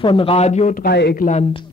Von Radio Dreieckland.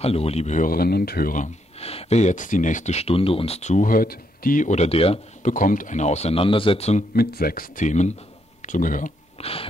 Hallo, liebe Hörerinnen und Hörer. Wer jetzt die nächste Stunde uns zuhört, die oder der bekommt eine Auseinandersetzung mit sechs Themen zu Gehör.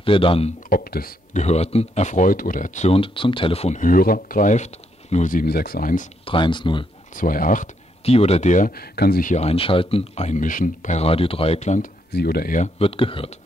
Wer dann, ob des Gehörten, erfreut oder erzürnt, zum Telefon Hörer greift, 0761 31028, die oder der kann sich hier einschalten, einmischen bei Radio Dreieckland, sie oder er wird gehört.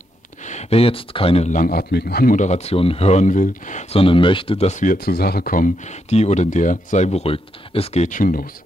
Wer jetzt keine langatmigen Anmoderationen hören will, sondern möchte, dass wir zur Sache kommen, die oder der sei beruhigt. Es geht schon los.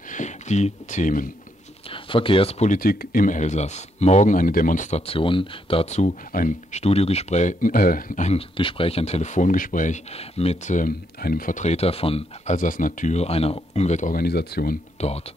Die Themen. Verkehrspolitik im Elsass. Morgen eine Demonstration, dazu ein Studiogespräch, äh, ein Gespräch, ein Telefongespräch mit äh, einem Vertreter von Alsace Natur, einer Umweltorganisation dort.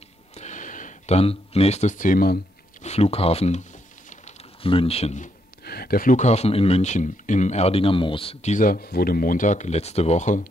Dann nächstes Thema, Flughafen München. Der Flughafen in München im Erdinger Moos. Dieser wurde Montag letzte Woche,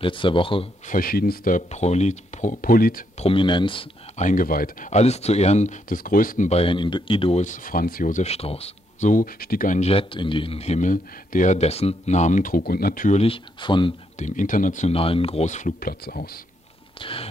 letzter Woche verschiedenster Polit, Politprominenz eingeweiht. Alles zu Ehren des größten Bayern-Idols Franz Josef Strauß. So stieg ein Jet in den Himmel, der dessen Namen trug und natürlich von dem internationalen Großflugplatz aus,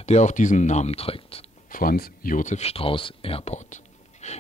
der auch diesen Namen trägt. Franz Josef Strauß Airport.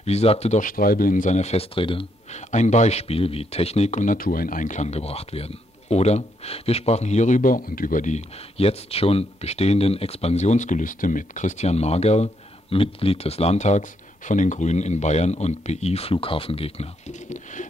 Wie sagte doch Streibel in seiner Festrede, ein Beispiel, wie Technik und Natur in Einklang gebracht werden. Oder wir sprachen hierüber und über die jetzt schon bestehenden Expansionsgelüste mit Christian Magerl, Mitglied des Landtags von den Grünen in Bayern und BI-Flughafengegner.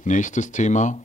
Nächstes Thema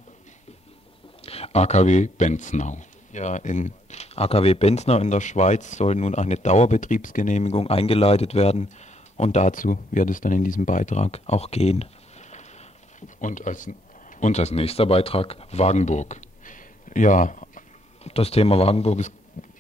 AKW Benznau. Ja, in AKW Benznau in der Schweiz soll nun eine Dauerbetriebsgenehmigung eingeleitet werden und dazu wird es dann in diesem Beitrag auch gehen. Und als, und als nächster Beitrag Wagenburg. Ja, das Thema Wagenburg ist,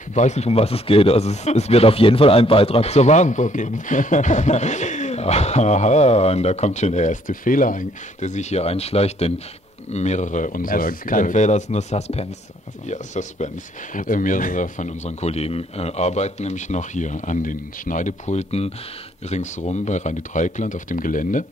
ich weiß nicht, um was es geht. Also es, es wird auf jeden Fall einen Beitrag zur Wagenburg geben. Aha, und da kommt schon der erste Fehler, ein, der sich hier einschleicht, denn mehrere unserer... Es ist kein äh, Fehler, es ist nur Suspense. Also, Ja, Suspense. Äh, mehrere von unseren Kollegen äh, arbeiten nämlich noch hier an den Schneidepulten ringsherum bei Radio Dreikland auf dem Gelände.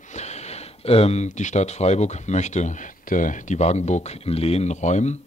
Ähm, die Stadt Freiburg möchte der, die Wagenburg in Lehen räumen.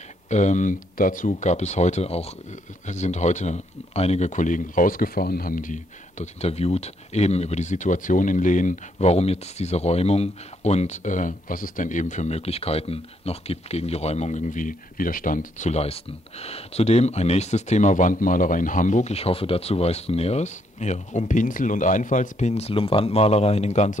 Ähm, dazu gab es heute auch, äh, sind heute einige Kollegen rausgefahren, haben die dort interviewt, eben über die Situation in Lehen, warum jetzt diese Räumung und äh, was es denn eben für Möglichkeiten noch gibt, gegen die Räumung irgendwie Widerstand zu leisten. Zudem ein nächstes Thema Wandmalerei in Hamburg. Ich hoffe, dazu weißt du Näheres. Ja, um Pinsel und Einfallspinsel, um Wandmalereien in ganz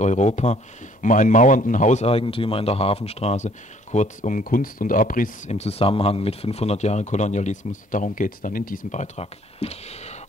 Europa, um einen mauernden Hauseigentümer in der Hafenstraße, kurz um Kunst und Abriss im Zusammenhang mit 500 Jahren Kolonialismus. Darum geht es dann in diesem Beitrag.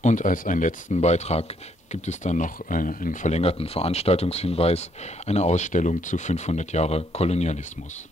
Und als einen letzten Beitrag gibt es dann noch einen, einen verlängerten Veranstaltungshinweis, eine Ausstellung zu 500 Jahre Kolonialismus.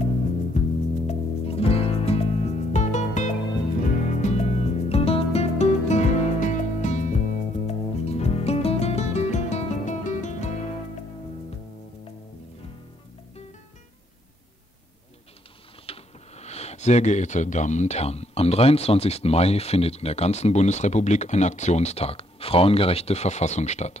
Sehr geehrte Damen und Herren, am 23. Mai findet in der ganzen Bundesrepublik ein Aktionstag Frauengerechte Verfassung statt.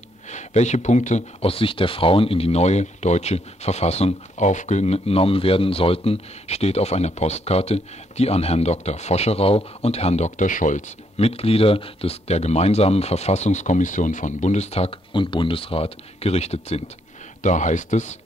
Welche Punkte aus Sicht der Frauen in die neue deutsche Verfassung aufgenommen werden sollten, steht auf einer Postkarte, die an Herrn Dr. Foscherau und Herrn Dr. Scholz, Mitglieder des, der gemeinsamen Verfassungskommission von Bundestag und Bundesrat, gerichtet sind. Da heißt es,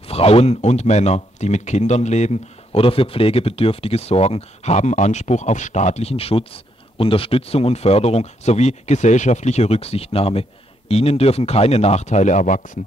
Frauen und Männer, die mit Kindern leben oder für Pflegebedürftige sorgen, haben Anspruch auf staatlichen Schutz, Unterstützung und Förderung sowie gesellschaftliche Rücksichtnahme. Ihnen dürfen keine Nachteile erwachsen.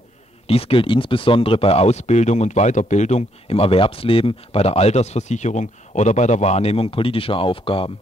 Dies gilt insbesondere bei Ausbildung und Weiterbildung, im Erwerbsleben, bei der Altersversicherung oder bei der Wahrnehmung politischer Aufgaben.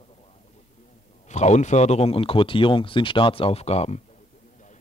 Frauenförderung und Quotierung sind Staatsaufgaben.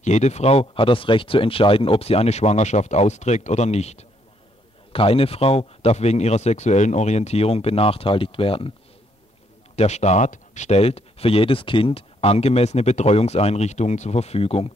Jede Frau hat das Recht zu entscheiden, ob sie eine Schwangerschaft austrägt oder nicht. Keine Frau darf wegen ihrer sexuellen Orientierung benachteiligt werden. Der Staat stellt für jedes Kind angemessene Betreuungseinrichtungen zur Verfügung.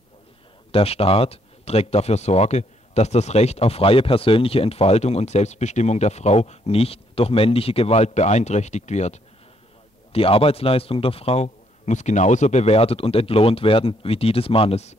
Der Staat trägt dafür Sorge, dass das Recht auf freie persönliche Entfaltung und Selbstbestimmung der Frau nicht durch männliche Gewalt beeinträchtigt wird. Die Arbeitsleistung der Frau muss genauso bewertet und entlohnt werden wie die des Mannes.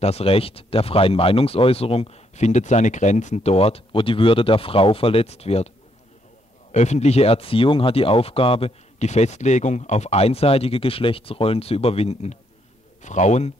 Das Recht der freien Meinungsäußerung findet seine Grenzen dort, wo die Würde der Frau verletzt wird. Öffentliche Erziehung hat die Aufgabe, die Festlegung auf einseitige Geschlechtsrollen zu überwinden. Frauen,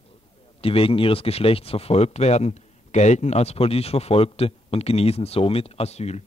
die wegen ihres Geschlechts verfolgt werden, gelten als politisch Verfolgte und genießen somit Asyl.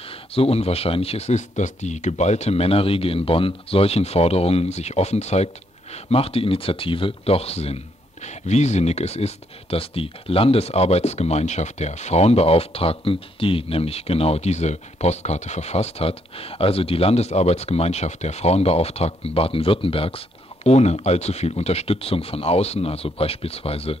So unwahrscheinlich es ist, dass die geballte Männerriege in Bonn solchen Forderungen sich offen zeigt, macht die Initiative doch Sinn. Wie sinnig es ist, dass die Landesarbeitsgemeinschaft der Frauenbeauftragten, die nämlich genau diese Postkarte verfasst hat, also die Landesarbeitsgemeinschaft der Frauenbeauftragten Baden-Württembergs, ohne allzu viel Unterstützung von außen, also beispielsweise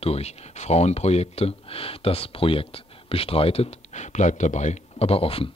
durch Frauenprojekte, das Projekt bestreitet, bleibt dabei aber offen.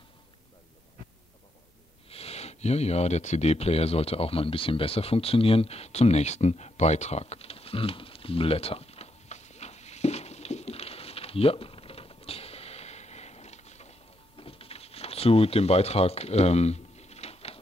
Ja, ja, der CD-Player sollte auch mal ein bisschen besser funktionieren. Zum nächsten Beitrag. Blätter. Ja. Zu dem Beitrag ähm,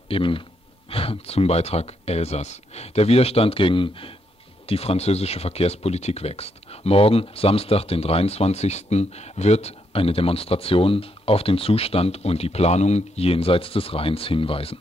eben zum Beitrag Elsass. Der Widerstand gegen die französische Verkehrspolitik wächst. Morgen, Samstag, den 23. wird eine Demonstration auf den Zustand und die Planungen jenseits des Rheins hinweisen.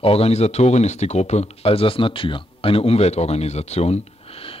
Organisatorin ist die Gruppe Alsace Natur, eine Umweltorganisation.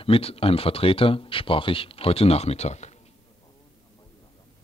Mit einem Vertreter sprach ich heute Nachmittag.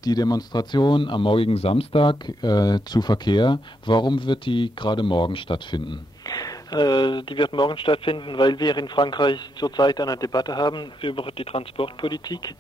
Die Demonstration am morgigen Samstag äh, zu Verkehr, warum wird die gerade morgen stattfinden? Äh, die wird morgen stattfinden, weil wir in Frankreich zurzeit eine Debatte haben über die Transportpolitik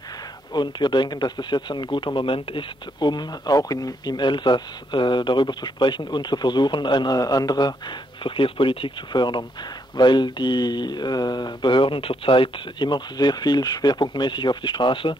und wir denken, dass das jetzt ein guter Moment ist, um auch in, im Elsass äh, darüber zu sprechen und zu versuchen, eine andere Verkehrspolitik zu fördern, weil die äh, Behörden zurzeit immer sehr viel schwerpunktmäßig auf die Straße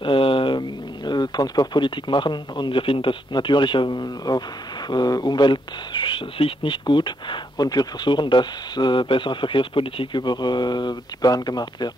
äh, äh Transportpolitik machen und wir finden das natürlich ähm, auf äh, Umweltsicht nicht gut und wir versuchen, dass äh, bessere Verkehrspolitik über die Bahn gemacht wird.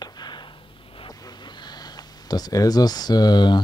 Das Elsass äh,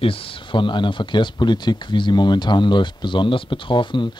ist von einer Verkehrspolitik, wie sie momentan läuft, besonders betroffen,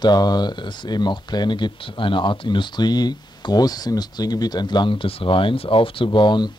da es eben auch Pläne gibt, eine Art Industrie, großes Industriegebiet entlang des Rheins aufzubauen.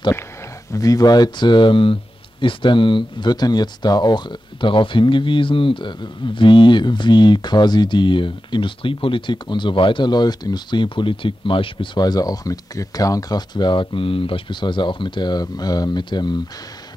Wie weit ähm, ist denn, wird denn jetzt da auch darauf hingewiesen, äh, wie, wie quasi die Industriepolitik und so weiter läuft? Industriepolitik beispielsweise auch mit Kernkraftwerken, beispielsweise auch mit der, äh, mit dem,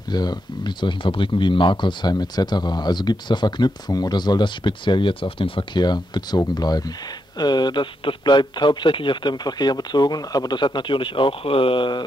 mit, der, mit solchen Fabriken wie in Markolsheim etc. Also gibt es da Verknüpfungen oder soll das speziell jetzt auf den Verkehr bezogen bleiben? Äh, das, das bleibt hauptsächlich auf den Verkehr bezogen, aber das hat natürlich auch äh,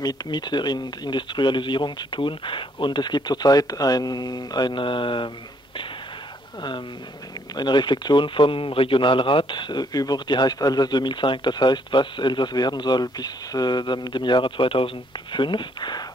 mit, mit der Industrialisierung zu tun. Und es gibt zurzeit ein, eine, ähm, eine Reflexion vom Regionalrat äh, über, die heißt Alsace 2005, das heißt, was Elsass werden soll bis äh, dem, dem Jahre 2005.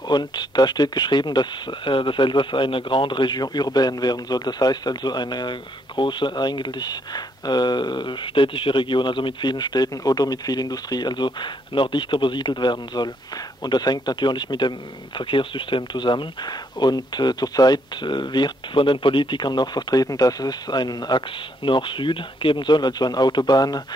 Und da steht geschrieben, dass äh, das Elsass eine Grande Region urbaine werden soll. Das heißt also eine große, eigentlich äh, städtische Region, also mit vielen Städten oder mit viel Industrie, also noch dichter besiedelt werden soll. Und das hängt natürlich mit dem Verkehrssystem zusammen. Und äh, zurzeit äh, wird von den Politikern noch vertreten, dass es einen Achs Nord-Süd geben soll, also eine Autobahn,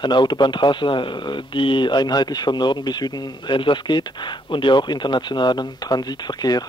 eine Autobahntrasse, äh, die einheitlich vom Norden bis Süden Elsass geht und die auch internationalen Transitverkehr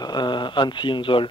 äh, anziehen soll.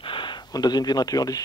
Und da sind wir natürlich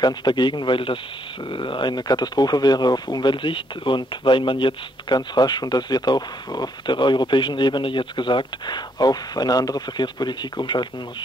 ganz dagegen, weil das äh, eine Katastrophe wäre auf Umweltsicht und weil man jetzt ganz rasch, und das wird auch auf der europäischen Ebene jetzt gesagt, auf eine andere Verkehrspolitik umschalten muss.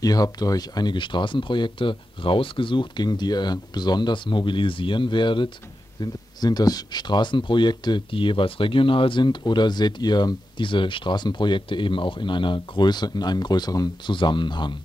Ihr habt euch einige Straßenprojekte rausgesucht, gegen die ihr besonders mobilisieren werdet. Sind, sind das Straßenprojekte, die jeweils regional sind, oder seht ihr diese Straßenprojekte eben auch in einer Größe, in einem größeren Zusammenhang?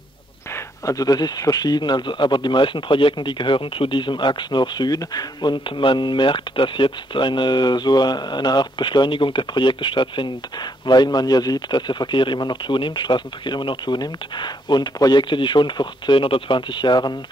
Also das ist verschieden, also, aber die meisten Projekte, die gehören zu diesem Achs Nord-Süd. Und man merkt, dass jetzt eine so eine Art Beschleunigung der Projekte stattfindet, weil man ja sieht, dass der Verkehr immer noch zunimmt, Straßenverkehr immer noch zunimmt. Und Projekte, die schon vor 10 oder 20 Jahren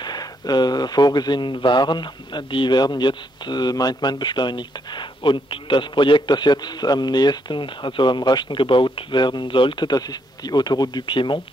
äh, vorgesehen waren, die werden jetzt, äh, meint man, beschleunigt. Und das Projekt, das jetzt am nächsten, also am raschsten gebaut werden sollte, das ist die Autoroute du Piémont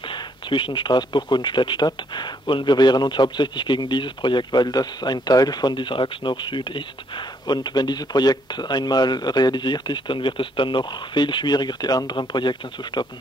zwischen Straßburg und Stettstadt. Und wir wehren uns hauptsächlich gegen dieses Projekt, weil das ein Teil von dieser Achse Nord-Süd ist. Und wenn dieses Projekt einmal realisiert ist, dann wird es dann noch viel schwieriger, die anderen Projekte zu stoppen.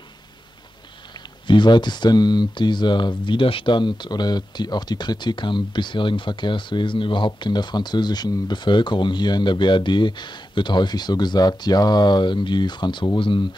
Wie weit ist denn dieser Widerstand oder die, auch die Kritik am bisherigen Verkehrswesen überhaupt in der französischen Bevölkerung? Hier in der BRD wird häufig so gesagt, ja, irgendwie Franzosen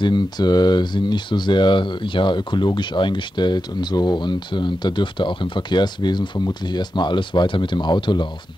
sind, äh, sind nicht so sehr ja, ökologisch eingestellt und so. Und äh, da dürfte auch im Verkehrswesen vermutlich erstmal alles weiter mit dem Auto laufen.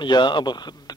Ja, aber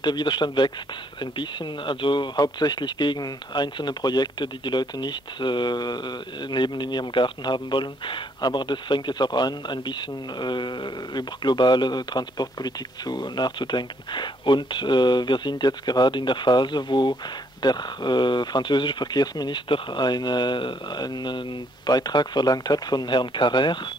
der Widerstand wächst ein bisschen, also hauptsächlich gegen einzelne Projekte, die die Leute nicht äh, neben in ihrem Garten haben wollen. Aber das fängt jetzt auch an, ein bisschen äh, über globale Transportpolitik zu, nachzudenken. Und äh, wir sind jetzt gerade in der Phase, wo der äh, französische Verkehrsminister eine, einen Beitrag verlangt hat von Herrn Carrère,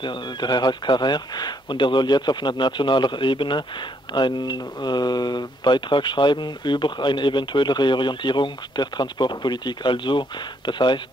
der, der Herr heißt Carrère, und der soll jetzt auf nationaler Ebene einen äh, Beitrag schreiben über eine eventuelle Reorientierung der Transportpolitik. Also, das heißt,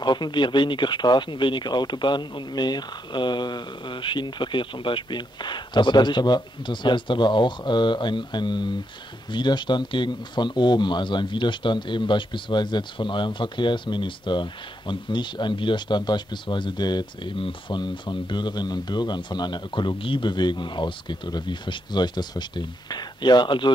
hoffen wir weniger Straßen, weniger Autobahnen und mehr äh, Schienenverkehr zum Beispiel. Das aber heißt, ich, aber, das ja. heißt aber auch äh, ein, ein Widerstand gegen von oben, also ein Widerstand eben beispielsweise jetzt von eurem Verkehrsminister und nicht ein Widerstand beispielsweise, der jetzt eben von, von Bürgerinnen und Bürgern, von einer Ökologiebewegung ausgeht. Oder wie soll ich das verstehen? Ja, also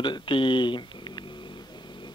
die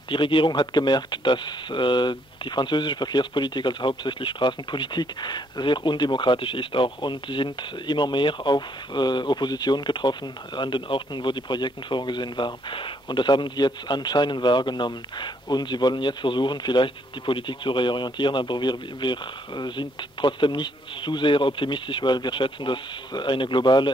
die Regierung hat gemerkt, dass äh, die französische Verkehrspolitik, also hauptsächlich Straßenpolitik, sehr undemokratisch ist auch und sie sind immer mehr auf äh, Opposition getroffen an den Orten, wo die Projekte vorgesehen waren. Und das haben sie jetzt anscheinend wahrgenommen. Und sie wollen jetzt versuchen, vielleicht die Politik zu reorientieren, aber wir, wir äh, sind trotzdem nicht zu sehr optimistisch, weil wir schätzen, dass eine globale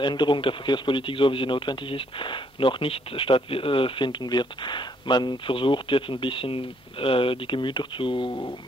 Änderung der Verkehrspolitik, so wie sie notwendig ist, noch nicht stattfinden wird man versucht jetzt ein bisschen äh, die Gemüter zu,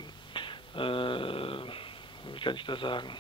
äh, wie kann ich das sagen,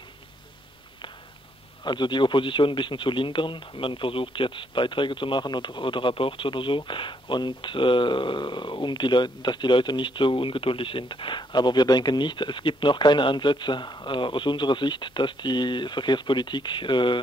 also die Opposition ein bisschen zu lindern. Man versucht jetzt Beiträge zu machen oder, oder Rapports oder so und äh, um die Leute, dass die Leute nicht so ungeduldig sind. Aber wir denken nicht, es gibt noch keine Ansätze äh, aus unserer Sicht, dass die Verkehrspolitik äh,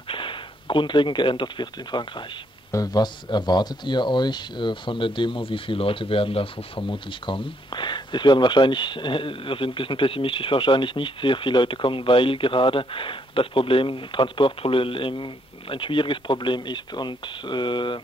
grundlegend geändert wird in Frankreich. Äh, was erwartet ihr euch äh, von der Demo? Wie viele Leute werden da vermutlich kommen? Es werden wahrscheinlich, äh, wir sind ein bisschen pessimistisch, wahrscheinlich nicht sehr viele Leute kommen, weil gerade das Problem, Transportproblem, ein schwieriges Problem ist und äh,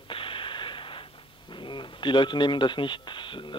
die Leute nehmen das nicht,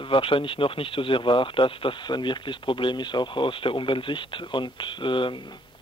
wahrscheinlich noch nicht so sehr wahr, dass das ein wirkliches Problem ist, auch aus der Umweltsicht und äh,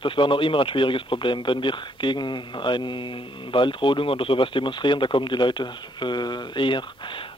das war noch immer ein schwieriges Problem. Wenn wir gegen eine Waldrodung oder sowas demonstrieren, da kommen die Leute äh, eher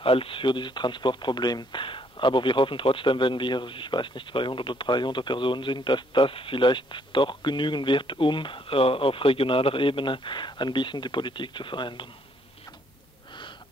als für dieses Transportproblem. Aber wir hoffen trotzdem, wenn wir, ich weiß nicht, 200 oder 300 Personen sind, dass das vielleicht doch genügen wird, um äh, auf regionaler Ebene ein bisschen die Politik zu verändern.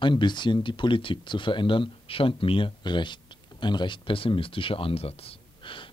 Ein bisschen die Politik zu verändern, scheint mir recht ein recht pessimistischer Ansatz.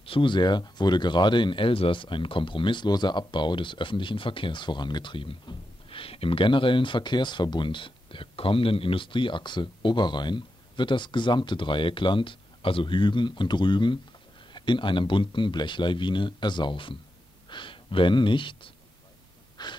Zu sehr wurde gerade in Elsass ein kompromissloser Abbau des öffentlichen Verkehrs vorangetrieben. Im generellen Verkehrsverbund der kommenden Industrieachse Oberrhein wird das gesamte Dreieckland, also Hüben und Rüben, in einer bunten Blechlawine ersaufen. Wenn nicht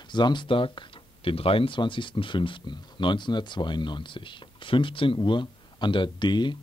Samstag, den 23.05.1992, 15 Uhr an der D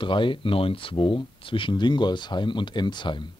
392 zwischen Lingolsheim und Enzheim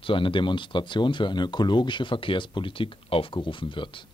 zu einer Demonstration für eine ökologische Verkehrspolitik aufgerufen wird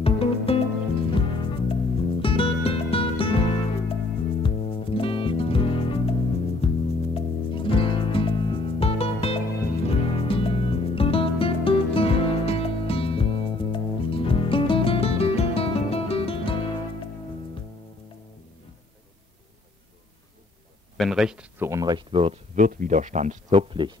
Wenn Recht zu Unrecht wird, wird Widerstand zur Pflicht.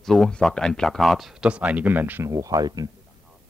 So sagt ein Plakat, das einige Menschen hochhalten.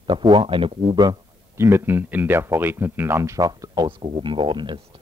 Davor eine Grube, die mitten in der verregneten Landschaft ausgehoben worden ist.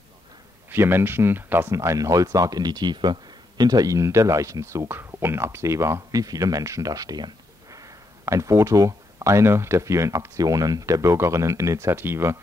Vier Menschen lassen einen Holzsarg in die Tiefe, hinter ihnen der Leichenzug, unabsehbar, wie viele Menschen da stehen. Ein Foto, eine der vielen Aktionen der Bürgerinneninitiative,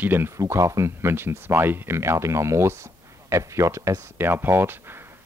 die den Flughafen München II im Erdinger Moos (FJS Airport),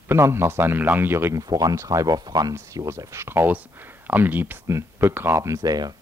benannt nach seinem langjährigen Vorantreiber Franz Josef Strauß, am liebsten begraben sähe.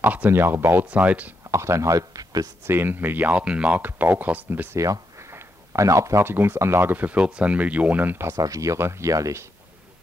18 Jahre Bauzeit, 8,5 bis 10 Milliarden Mark Baukosten bisher, eine Abfertigungsanlage für 14 Millionen Passagiere jährlich,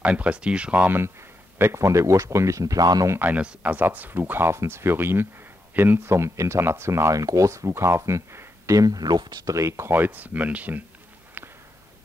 ein Prestigerahmen, weg von der ursprünglichen Planung eines Ersatzflughafens für Riem hin zum internationalen Großflughafen, dem Luftdrehkreuz München.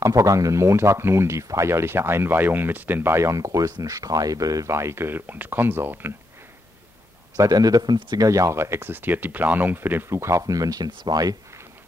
Am vergangenen Montag nun die feierliche Einweihung mit den Bayern-Größen Streibel, Weigel und Konsorten. Seit Ende der 50er Jahre existiert die Planung für den Flughafen München II.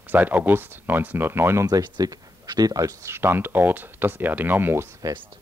Seit August 1969 steht als Standort das Erdinger Moos fest.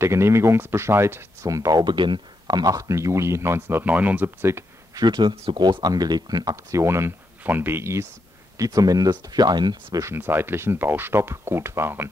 Der Genehmigungsbescheid zum Baubeginn am 8. Juli 1979 führte zu groß angelegten Aktionen von BIs, die zumindest für einen zwischenzeitlichen Baustopp gut waren.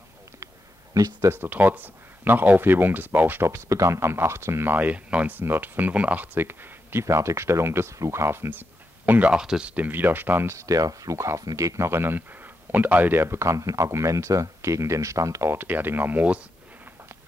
Nichtsdestotrotz, nach Aufhebung des Baustopps begann am 8. Mai 1985 die Fertigstellung des Flughafens, ungeachtet dem Widerstand der Flughafengegnerinnen und all der bekannten Argumente gegen den Standort Erdinger Moos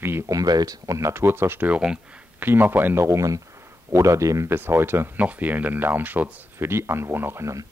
wie Umwelt und Naturzerstörung, Klimaveränderungen oder dem bis heute noch fehlenden Lärmschutz für die Anwohnerinnen.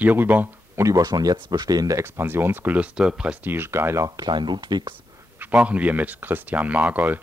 Hierüber und über schon jetzt bestehende Expansionsgelüste prestigegeiler Klein-Ludwigs sprachen wir mit Christian Margol,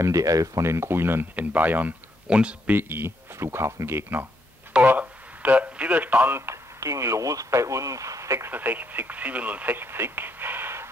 MdL von den Grünen in Bayern und BI Flughafengegner. Der Widerstand ging los bei uns 66, 67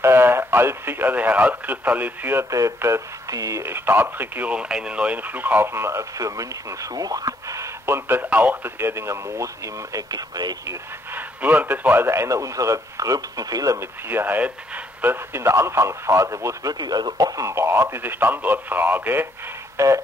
äh, als sich also herauskristallisierte, dass die Staatsregierung einen neuen Flughafen äh, für München sucht und dass auch das Erdinger Moos im äh, Gespräch ist. Nur, und das war also einer unserer gröbsten Fehler mit Sicherheit, dass in der Anfangsphase, wo es wirklich also offen war, diese Standortfrage, äh,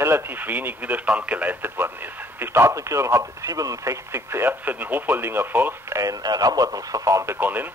relativ wenig Widerstand geleistet worden ist. Die Staatsregierung hat 67 zuerst für den Hofoldinger Forst ein Raumordnungsverfahren begonnen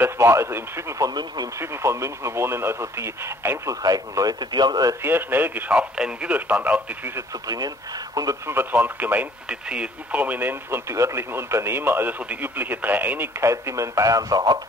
das war also im Süden von München. Im Süden von München wohnen also die einflussreichen Leute. Die haben es sehr schnell geschafft, einen Widerstand auf die Füße zu bringen. 125 Gemeinden, die CSU-Prominenz und die örtlichen Unternehmer, also so die übliche Dreieinigkeit, die man in Bayern da hat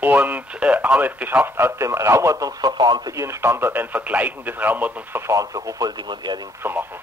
und äh, haben es geschafft, aus dem Raumordnungsverfahren für ihren Standort ein vergleichendes Raumordnungsverfahren für Hofolding und Erding zu machen.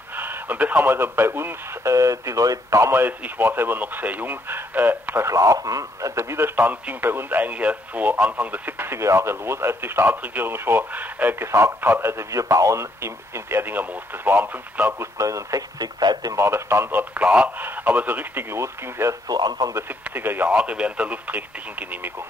Und das haben also bei uns äh, die Leute damals, ich war selber noch sehr jung, äh, verschlafen. Der Widerstand ging bei uns eigentlich erst so Anfang der 70er Jahre los, als die Staatsregierung schon äh, gesagt hat, also wir bauen im, ins Erdinger Moos. Das war am 5. August 69, seitdem war der Standort klar, aber so richtig los ging es erst so Anfang der 70er Jahre während der luftrechtlichen Genehmigung.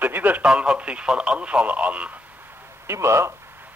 Der Widerstand hat sich von Anfang an immer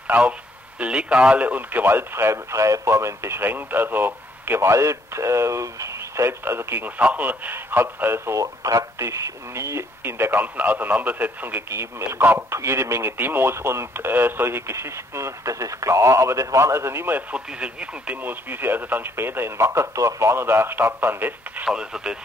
auf legale und gewaltfreie Formen beschränkt. Also Gewalt äh, selbst also gegen Sachen hat es also praktisch nie in der ganzen Auseinandersetzung gegeben. Es gab jede Menge Demos und äh, solche Geschichten, das ist klar, aber das waren also niemals so diese Riesendemos, wie sie also dann später in Wackersdorf waren oder auch Stadtbahn West. Also das,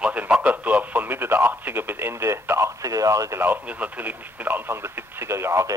was in Wackersdorf von Mitte der 80er bis Ende der 80er Jahre gelaufen ist, natürlich nicht mit Anfang der 70er Jahre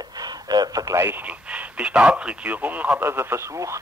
äh, vergleichen. Die Staatsregierung hat also versucht,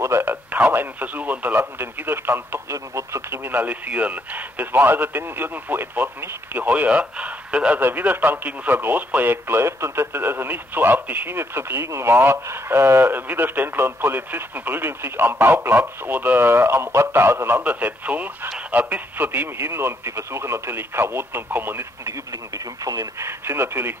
oder äh, kaum einen Versuch unterlassen, den Widerstand doch irgendwo zu kriminalisieren. Das war also denn irgendwo etwas nicht geheuer, dass also ein Widerstand gegen so ein Großprojekt läuft und dass das also nicht so auf die Schiene zu kriegen war, äh, Widerständler und Polizisten prügeln sich am Bauplatz oder am Ort der Auseinandersetzung, äh, bis zu dem hin und die Versuche natürlich Chaoten und Kommunisten, die üblichen Beschimpfungen sind natürlich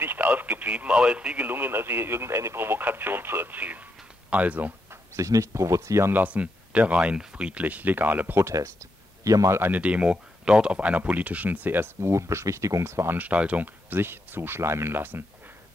nicht ausgeblieben, aber es ist nie gelungen, also hier irgendeine Provokation zu erzielen. Also, sich nicht provozieren lassen, der rein friedlich legale Protest. Hier mal eine Demo, dort auf einer politischen CSU-Beschwichtigungsveranstaltung sich zuschleimen lassen.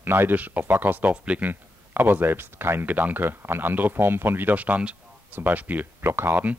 Neidisch auf Wackersdorf blicken, aber selbst kein Gedanke an andere Formen von Widerstand, zum Beispiel Blockaden?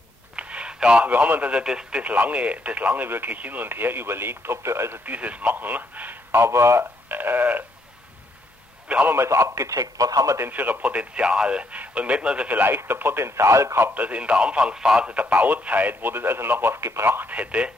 Ja, wir haben uns also das, das, lange, das lange wirklich hin und her überlegt, ob wir also dieses machen. Aber äh, wir haben einmal so abgecheckt, was haben wir denn für ein Potenzial. Und wir hätten also vielleicht ein Potenzial gehabt, also in der Anfangsphase der Bauzeit, wo das also noch was gebracht hätte,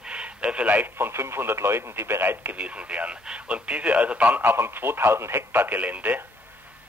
äh, vielleicht von 500 Leuten, die bereit gewesen wären. Und diese also dann auf einem 2000 Hektar Gelände,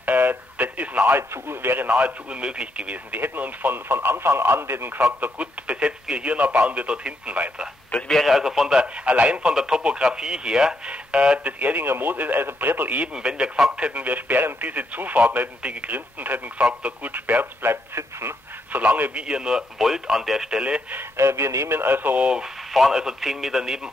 äh, das ist nahezu, wäre nahezu unmöglich gewesen. Die hätten uns von, von Anfang an gesagt, na gut, besetzt ihr hier, noch bauen wir dort hinten weiter. Das wäre also von der, allein von der Topografie her, äh, das Erdinger Moos ist also Brettel eben. Wenn wir gesagt hätten, wir sperren diese Zufahrt, hätten die gegrinst und hätten gesagt, na gut, sperrt, bleibt sitzen, solange wie ihr nur wollt an der Stelle. Äh, wir nehmen also, fahren also zehn Meter neben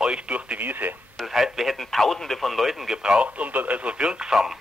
euch durch die Wiese. Das heißt, wir hätten tausende von Leuten gebraucht, um dort also wirksam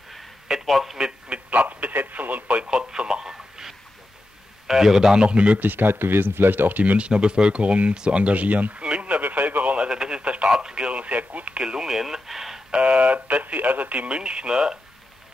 etwas mit, mit Platzbesetzung und Boykott zu machen. Äh, Wäre da noch eine Möglichkeit gewesen, vielleicht auch die Münchner Bevölkerung zu engagieren? Münchner Bevölkerung, also das ist der Staatsregierung sehr gut gelungen, äh, dass sie also die Münchner,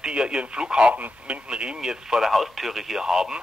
die ja ihren Flughafen München-Riem jetzt vor der Haustüre hier haben,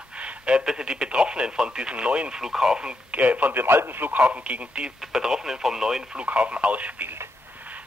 äh, dass sie die Betroffenen von diesem neuen Flughafen, äh, von dem alten Flughafen gegen die Betroffenen vom neuen Flughafen ausspielt.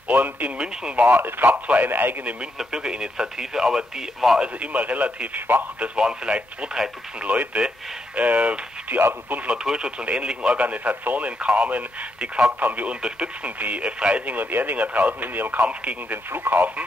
Und in München war, es gab zwar eine eigene Münchner Bürgerinitiative, aber die war also immer relativ schwach. Das waren vielleicht zwei, drei Dutzend Leute, äh, die aus dem Bund Naturschutz und ähnlichen Organisationen kamen, die gesagt haben, wir unterstützen die äh, Freising und Erdinger draußen in ihrem Kampf gegen den Flughafen.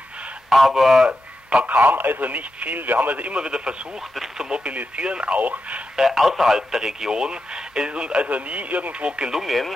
Aber da kam also nicht viel. Wir haben also immer wieder versucht, das zu mobilisieren, auch äh, außerhalb der Region. Es ist uns also nie irgendwo gelungen,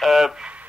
äh,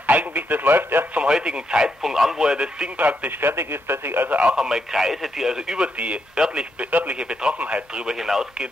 eigentlich, das läuft erst zum heutigen Zeitpunkt an, wo ja das Ding praktisch fertig ist, dass sich also auch einmal Kreise, die also über die örtlich, örtliche Betroffenheit darüber hinausgeht,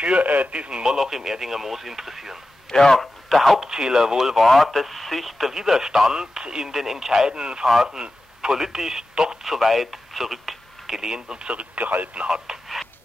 für äh, diesen Moloch im Erdinger Moos interessieren. Ja, der Hauptfehler wohl war, dass sich der Widerstand in den entscheidenden Phasen politisch doch zu weit zurückgelehnt und zurückgehalten hat.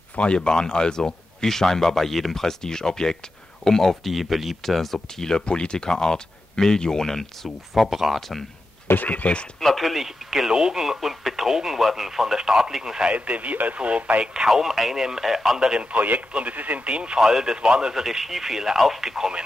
Freie Bahn also, wie scheinbar bei jedem Prestigeobjekt, um auf die beliebte, subtile Politikerart Millionen zu verbraten. Durchgepresst. Natürlich gelogen und betrogen worden von der staatlichen Seite, wie also bei kaum einem äh, anderen Projekt. Und es ist in dem Fall, das waren also Regiefehler aufgekommen.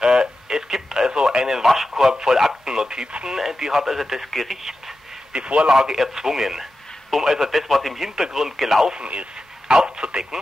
Äh, es gibt also einen Waschkorb voll Aktennotizen, äh, die hat also das Gericht die Vorlage erzwungen, um also das, was im Hintergrund gelaufen ist, aufzudecken.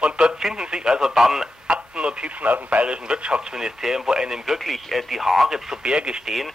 Und dort finden sich also dann Aktennotizen aus dem bayerischen Wirtschaftsministerium, wo einem wirklich äh, die Haare zu Berge stehen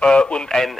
äh, und ein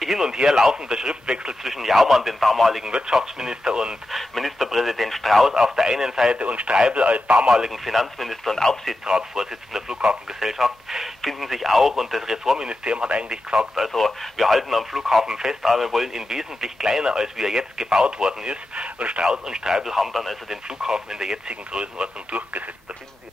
hin und her laufender Schriftwechsel zwischen Jaumann, dem damaligen Wirtschaftsminister, und Ministerpräsident Strauß auf der einen Seite und Streibel als damaligen Finanzminister und Aufsichtsratsvorsitzender der Flughafengesellschaft finden sich auch. Und das Ressortministerium hat eigentlich gesagt, also wir halten am Flughafen fest, aber wir wollen ihn wesentlich kleiner, als wie er jetzt gebaut worden ist. Und Strauß und Streibel haben dann also den Flughafen in der jetzigen Größenordnung durchgesetzt.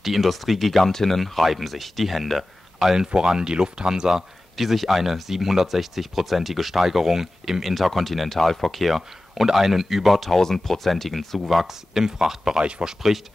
Die Industriegigantinnen reiben sich die Hände, allen voran die Lufthansa, die sich eine 760-prozentige Steigerung im Interkontinentalverkehr und einen über 1000-prozentigen Zuwachs im Frachtbereich verspricht,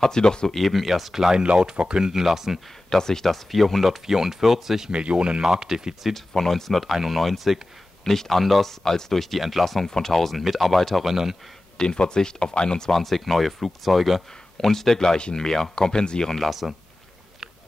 hat sie doch soeben erst kleinlaut verkünden lassen, dass sich das 444 Millionen Mark Defizit von 1991 nicht anders als durch die Entlassung von 1000 Mitarbeiterinnen, den Verzicht auf 21 neue Flugzeuge und dergleichen mehr kompensieren lasse.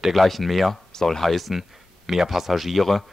Dergleichen mehr soll heißen mehr Passagiere,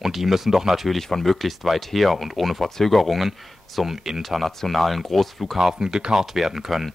und die müssen doch natürlich von möglichst weit her und ohne Verzögerungen zum internationalen Großflughafen gekarrt werden können.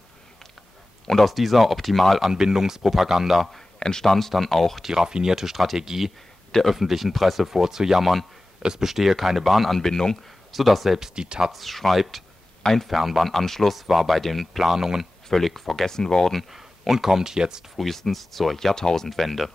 Und aus dieser Optimalanbindungspropaganda entstand dann auch die raffinierte Strategie, der öffentlichen Presse vorzujammern, es bestehe keine Bahnanbindung, so dass selbst die taz schreibt, ein Fernbahnanschluss war bei den Planungen völlig vergessen worden und kommt jetzt frühestens zur Jahrtausendwende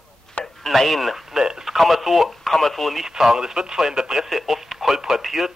Nein, das kann man so, kann man so nicht sagen. Das wird zwar in der Presse oft kolportiert,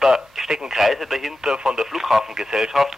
da stecken Kreise dahinter von der Flughafengesellschaft,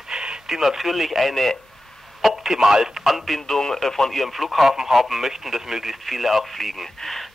die natürlich eine optimalst Anbindung äh, von ihrem Flughafen haben möchten, dass möglichst viele auch fliegen.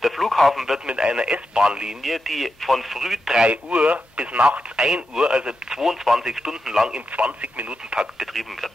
Der Flughafen wird mit einer S-Bahn-Linie, die von früh 3 Uhr bis nachts 1 Uhr, also 22 Stunden lang im 20-Minuten-Takt betrieben wird.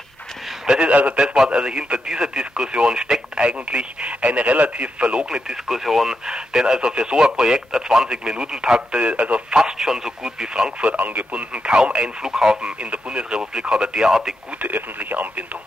Das ist also das, was also hinter dieser Diskussion steckt, eigentlich eine relativ verlogene Diskussion, denn also für so ein Projekt, ein 20-Minuten-Takt, also fast schon so gut wie Frankfurt angebunden, kaum ein Flughafen in der Bundesrepublik hat eine derartig gute öffentliche Anbindung.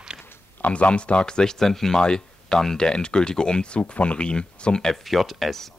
Am Samstag, 16. Mai, dann der endgültige Umzug von Riem zum FJS.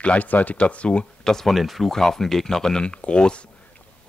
Gleichzeitig dazu das von den Flughafengegnerinnen groß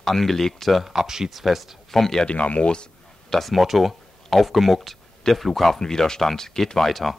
angelegte Abschiedsfest vom Erdinger Moos. Das Motto aufgemuckt, der Flughafenwiderstand geht weiter.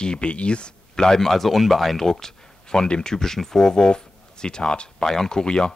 Die BIs bleiben also unbeeindruckt von dem typischen Vorwurf, Zitat Bayern-Kurier,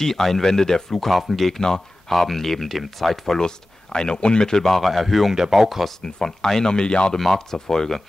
die Einwände der Flughafengegner haben neben dem Zeitverlust eine unmittelbare Erhöhung der Baukosten von einer Milliarde Mark zur Folge,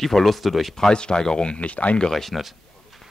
die Verluste durch Preissteigerung nicht eingerechnet.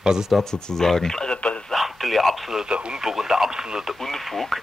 Was ist dazu zu sagen? Also das ist natürlich absoluter Humbug und der absolute Unfug.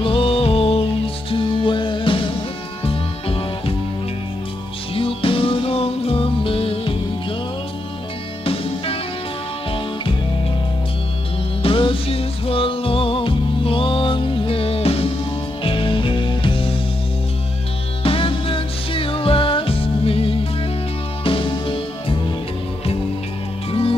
close.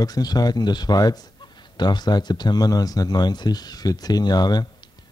Volksentscheid in der Schweiz darf seit September 1990 für zehn Jahre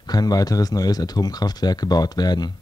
kein weiteres neues Atomkraftwerk gebaut werden.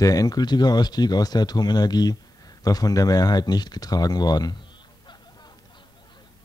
Der endgültige Ausstieg aus der Atomenergie war von der Mehrheit nicht getragen worden.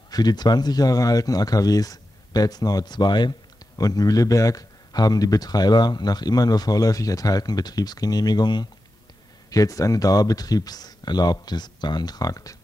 Für die 20 Jahre alten AKWs Betznau II und Mühleberg haben die Betreiber nach immer nur vorläufig erteilten Betriebsgenehmigungen jetzt eine Dauerbetriebserlaubnis beantragt.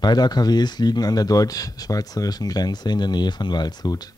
Beide AKWs liegen an der deutsch-schweizerischen Grenze in der Nähe von Waldshut.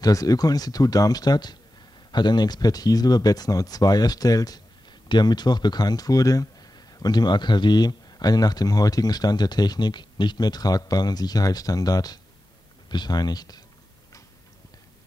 Das Öko-Institut Darmstadt hat eine Expertise über Betznau II erstellt, die am Mittwoch bekannt wurde und dem AKW einen nach dem heutigen Stand der Technik nicht mehr tragbaren Sicherheitsstandard bescheinigt.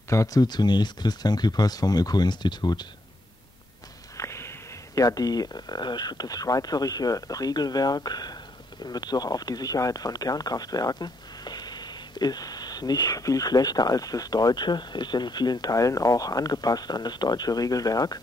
Dazu zunächst Christian Küppers vom Öko-Institut. Ja, die, äh, das schweizerische Regelwerk in Bezug auf die Sicherheit von Kernkraftwerken ist nicht viel schlechter als das deutsche, ist in vielen Teilen auch angepasst an das deutsche Regelwerk.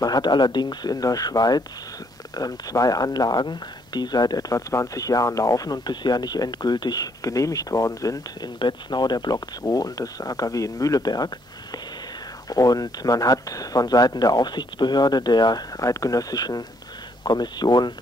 Man hat allerdings in der Schweiz ähm, zwei Anlagen, die seit etwa 20 Jahren laufen und bisher nicht endgültig genehmigt worden sind. In Betznau der Block 2 und das AKW in Mühleberg. Und man hat von Seiten der Aufsichtsbehörde der Eidgenössischen Kommission,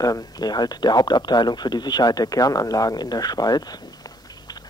ähm, nee, halt der Hauptabteilung für die Sicherheit der Kernanlagen in der Schweiz,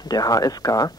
der HSK,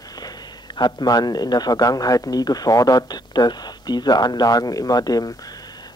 hat man in der Vergangenheit nie gefordert, dass diese Anlagen immer dem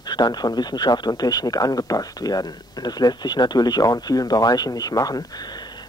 Stand von Wissenschaft und Technik angepasst werden. Das lässt sich natürlich auch in vielen Bereichen nicht machen.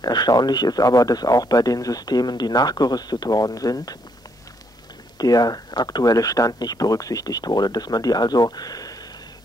Erstaunlich ist aber, dass auch bei den Systemen, die nachgerüstet worden sind, der aktuelle Stand nicht berücksichtigt wurde, dass man die also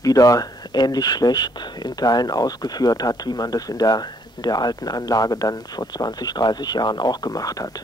wieder ähnlich schlecht in Teilen ausgeführt hat, wie man das in der, in der alten Anlage dann vor 20, 30 Jahren auch gemacht hat.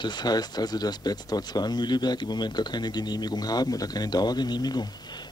Das heißt also, dass Betzdau 2 und Mühleberg im Moment gar keine Genehmigung haben oder keine Dauergenehmigung?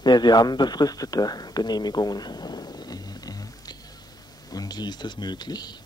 Ne, sie haben befristete Genehmigungen. Und wie ist das möglich?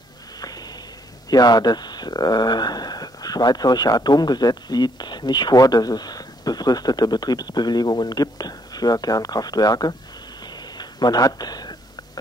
Ja, das äh, Schweizerische Atomgesetz sieht nicht vor, dass es befristete Betriebsbewilligungen gibt für Kernkraftwerke. Man hat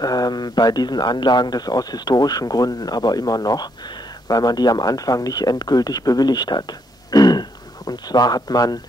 ähm, bei diesen Anlagen das aus historischen Gründen aber immer noch, weil man die am Anfang nicht endgültig bewilligt hat. Und zwar hat man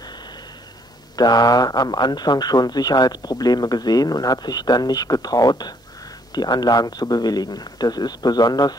da am Anfang schon Sicherheitsprobleme gesehen und hat sich dann nicht getraut, die Anlagen zu bewilligen. Das ist besonders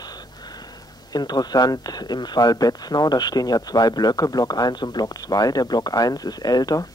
interessant im Fall Betznau. Da stehen ja zwei Blöcke, Block 1 und Block 2. Der Block 1 ist älter,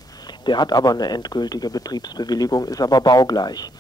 der hat aber eine endgültige Betriebsbewilligung, ist aber baugleich.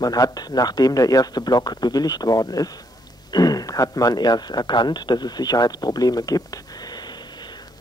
Man hat, nachdem der erste Block bewilligt worden ist, hat man erst erkannt, dass es Sicherheitsprobleme gibt.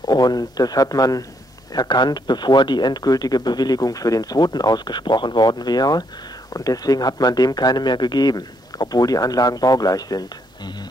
Und das hat man erkannt, bevor die endgültige Bewilligung für den zweiten ausgesprochen worden wäre. Und deswegen hat man dem keine mehr gegeben, obwohl die Anlagen baugleich sind.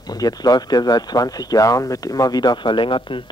Und jetzt läuft er seit 20 Jahren mit immer wieder verlängerten,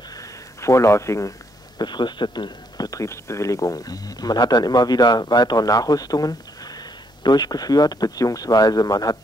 vorläufigen, befristeten Betriebsbewilligungen. Man hat dann immer wieder weitere Nachrüstungen durchgeführt, beziehungsweise man hat,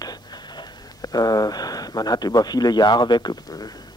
äh, man hat über viele Jahre weg äh,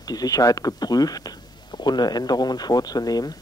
die Sicherheit geprüft, ohne Änderungen vorzunehmen.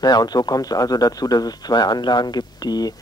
Naja, und so kommt es also dazu, dass es zwei Anlagen gibt, die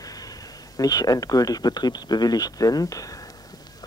nicht endgültig betriebsbewilligt sind,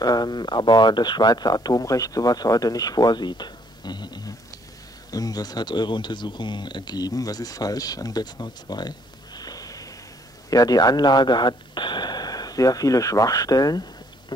ähm, aber das Schweizer Atomrecht sowas heute nicht vorsieht. Und was hat eure Untersuchung ergeben? Was ist falsch an Betznau 2? Ja, die Anlage hat sehr viele Schwachstellen.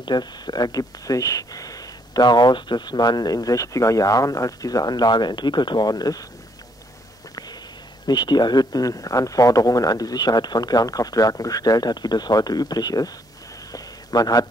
Das ergibt sich daraus, dass man in 60er Jahren, als diese Anlage entwickelt worden ist, nicht die erhöhten Anforderungen an die Sicherheit von Kernkraftwerken gestellt hat, wie das heute üblich ist. Man hat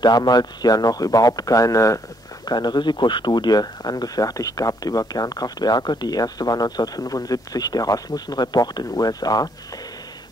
damals ja noch überhaupt keine, keine Risikostudie angefertigt gehabt über Kernkraftwerke. Die erste war 1975 der Rasmussen-Report in den USA.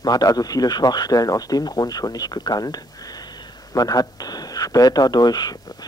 Man hat also viele Schwachstellen aus dem Grund schon nicht gekannt. Man hat später durch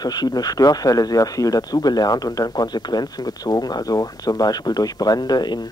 verschiedene Störfälle sehr viel dazugelernt und dann Konsequenzen gezogen, also zum Beispiel durch Brände in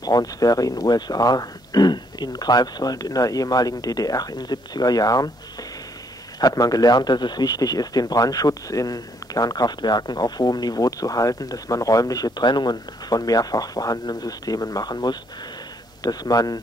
Brownsferry in den USA, in Greifswald in der ehemaligen DDR in den 70er Jahren, hat man gelernt, dass es wichtig ist, den Brandschutz in Kernkraftwerken auf hohem Niveau zu halten, dass man räumliche Trennungen von mehrfach vorhandenen Systemen machen muss, dass man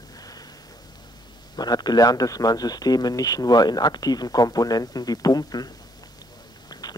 man hat gelernt, dass man Systeme nicht nur in aktiven Komponenten wie Pumpen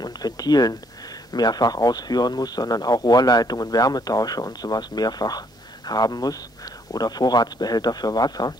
und Ventilen mehrfach ausführen muss, sondern auch Rohrleitungen, Wärmetauscher und sowas mehrfach haben muss oder Vorratsbehälter für Wasser.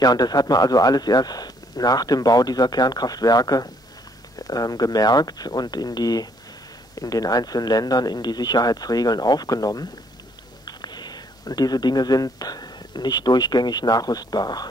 Ja, und das hat man also alles erst nach dem Bau dieser Kernkraftwerke ähm, gemerkt und in die in den einzelnen Ländern in die Sicherheitsregeln aufgenommen. Und diese Dinge sind nicht durchgängig nachrüstbar.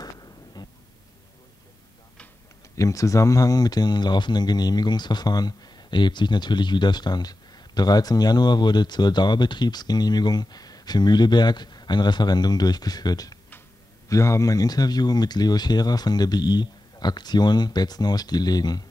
Im Zusammenhang mit den laufenden Genehmigungsverfahren erhebt sich natürlich Widerstand. Bereits im Januar wurde zur Dauerbetriebsgenehmigung für Mühleberg ein Referendum durchgeführt. Wir haben ein Interview mit Leo Scherer von der BI Aktion Betznau stilllegen.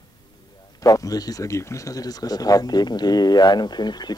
Und welches Ergebnis hatte das Das hat Referendum? irgendwie 51,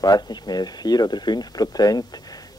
weiß nicht mehr, 4 oder 5 Prozent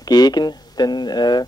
gegen, den, äh,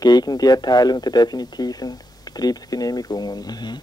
gegen die Erteilung der definitiven Betriebsgenehmigung und Mhm.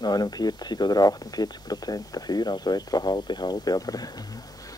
49 oder 48 Prozent dafür, also etwa halbe halbe, aber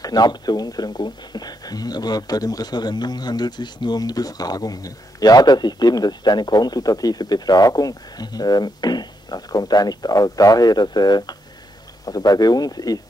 knapp zu unseren Gunsten. Mhm, aber bei dem Referendum handelt es sich nur um eine Befragung. Ne? Ja, das ist eben, das ist eine konsultative Befragung. Ähm, das kommt eigentlich da- daher, dass äh, also bei uns ist,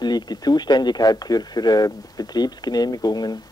liegt die Zuständigkeit für, für äh, Betriebsgenehmigungen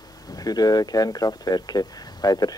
für äh, Kernkraftwerke bei der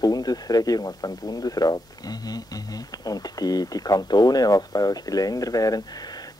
Bundesregierung, also beim Bundesrat. Mhm, mhm. Und die, die Kantone, was bei euch die Länder wären,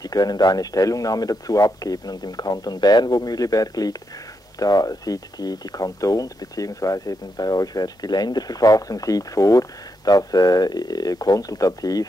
die können da eine Stellungnahme dazu abgeben. Und im Kanton Bern, wo Mühleberg liegt, da sieht die, die Kantons- bzw. eben bei euch wäre es die Länderverfassung, sieht vor, dass äh, konsultativ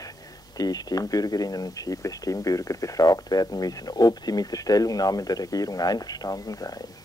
die Stimmbürgerinnen und Stimmbürger befragt werden müssen, ob sie mit der Stellungnahme der Regierung einverstanden seien.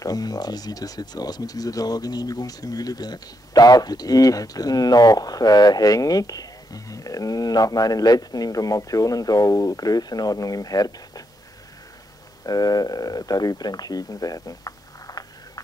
Das Und wie sieht es jetzt aus mit dieser Dauergenehmigung für Mühleberg? Das ist noch äh, hängig. Nach meinen letzten Informationen soll Größenordnung im Herbst äh, darüber entschieden werden,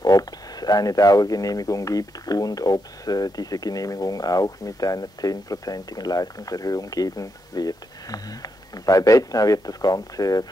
ob es eine Dauergenehmigung gibt und ob es äh, diese Genehmigung auch mit einer zehnprozentigen Leistungserhöhung geben wird. Und Bei Betznau wird das Ganze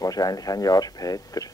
wahrscheinlich ein Jahr später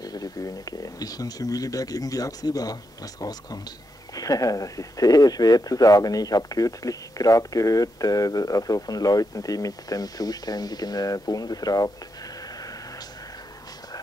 über die Bühne gehen. Ist schon für Mühleberg irgendwie absehbar, was rauskommt? Das ist sehr schwer zu sagen. Ich habe kürzlich gerade gehört, äh, also von Leuten, die mit dem zuständigen äh, Bundesrat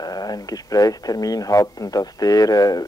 äh, einen Gesprächstermin hatten, dass der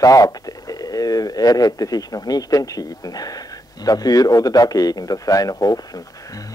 sagt, er hätte sich noch nicht entschieden dafür oder dagegen. Das sei noch offen.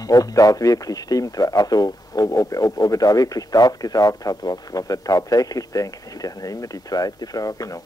Ob das wirklich stimmt, also ob, ob, ob, ob er da wirklich das gesagt hat, was, was er tatsächlich denkt, ist ja immer die zweite Frage noch.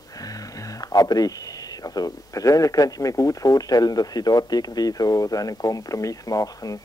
Aber ich, Also persönlich könnte ich mir gut vorstellen, dass sie dort irgendwie so, so einen Kompromiss machen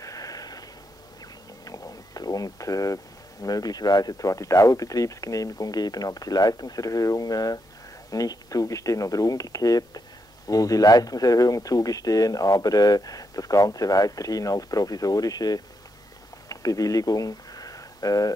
und, und äh, möglicherweise zwar die Dauerbetriebsgenehmigung geben, aber die Leistungserhöhung äh, nicht zugestehen oder umgekehrt, wohl die Leistungserhöhung zugestehen, aber äh, das Ganze weiterhin als provisorische Bewilligung äh,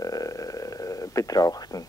betrachten.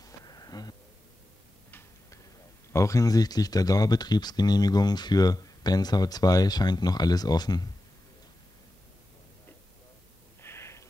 Auch hinsichtlich der Dauerbetriebsgenehmigung für Benzau 2 scheint noch alles offen.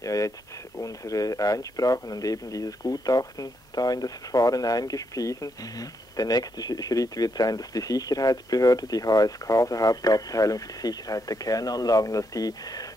ja jetzt unsere Einsprachen und eben dieses Gutachten da in das Verfahren eingespiesen. Der nächste Sch- Schritt wird sein, dass die Sicherheitsbehörde, die HSK, also Hauptabteilung für die Sicherheit der Kernanlagen, dass die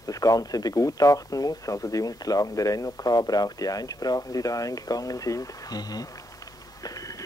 das Ganze begutachten muss, also die Unterlagen der NOK, aber auch die Einsprachen, die da eingegangen sind.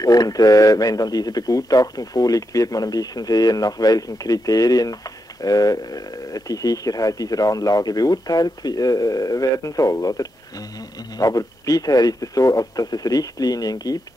Und äh, wenn dann diese Begutachtung vorliegt, wird man ein bisschen sehen, nach welchen Kriterien äh, die Sicherheit dieser Anlage beurteilt äh, werden soll, oder? Aber bisher ist es so, als dass es Richtlinien gibt.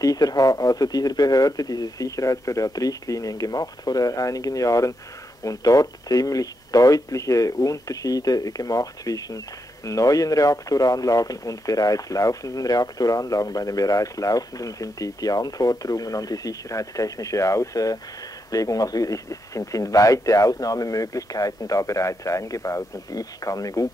Dieser, also dieser Behörde, diese Sicherheitsbehörde hat Richtlinien gemacht vor äh, einigen Jahren und dort ziemlich deutliche Unterschiede gemacht zwischen neuen Reaktoranlagen und bereits laufenden Reaktoranlagen. Bei den bereits laufenden sind die, die Anforderungen an die sicherheitstechnische Auslegung, also es, sind, sind weite Ausnahmemöglichkeiten da bereits eingebaut. Und ich kann mir gut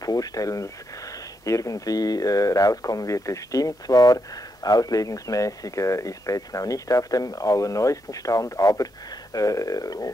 vorstellen, dass irgendwie äh, rauskommen wird, es stimmt zwar, auslegungsmäßig äh, ist Betznau nicht auf dem allerneuesten Stand, aber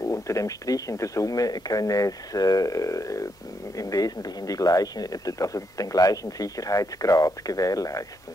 unter dem Strich in der Summe könne es äh, im Wesentlichen die gleichen, also den gleichen Sicherheitsgrad gewährleisten.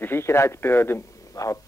Die Sicherheitsbehörde hat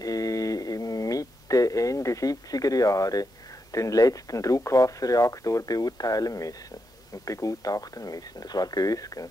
äh, Mitte, Ende 70er Jahre den letzten Druckwasserreaktor beurteilen müssen und begutachten müssen. Das war Gösgen.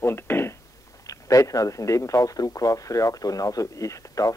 Und Betznau, das sind ebenfalls Druckwasserreaktoren, also ist das,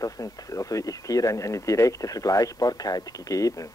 das sind, also ist hier eine, eine direkte Vergleichbarkeit gegeben.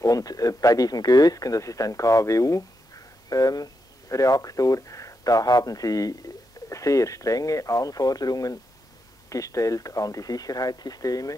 Und äh, bei diesem Gösgen, das ist ein KWU-Reaktor, da haben sie sehr strenge Anforderungen gestellt an die Sicherheitssysteme.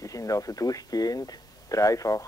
Die sind also durchgehend dreifach,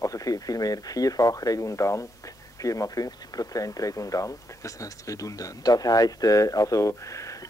also viel, vielmehr vierfach redundant, viermal 50 Prozent redundant. Das heißt redundant. Das heißt äh, also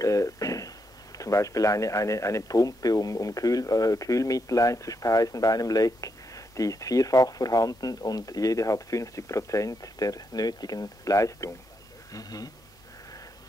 äh, zum Beispiel eine, eine, eine Pumpe, um, um Kühl, äh, Kühlmittel einzuspeisen bei einem Leck, die ist vierfach vorhanden und jede hat 50 Prozent der nötigen Leistung.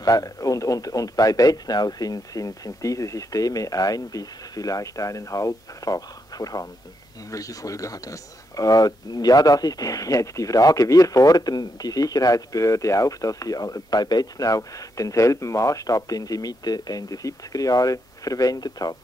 Bei, und, und, und bei Betznau sind, sind, sind diese Systeme ein bis vielleicht eineinhalbfach vorhanden. Und welche Folge hat das? Äh, ja, das ist jetzt die Frage. Wir fordern die Sicherheitsbehörde auf, dass sie äh, bei Betznau denselben Maßstab, den sie Mitte, Ende 70er Jahre verwendet hat,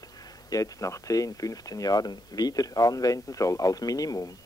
jetzt nach 10, 15 Jahren wieder anwenden soll, als Minimum.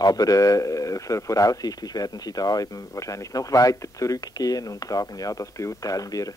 Aber äh, vor- voraussichtlich werden sie da eben wahrscheinlich noch weiter zurückgehen und sagen, ja, das beurteilen wir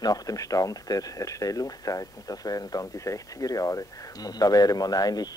nach dem Stand der Erstellungszeiten. Das wären dann die 60er Jahre. Und da wäre man eigentlich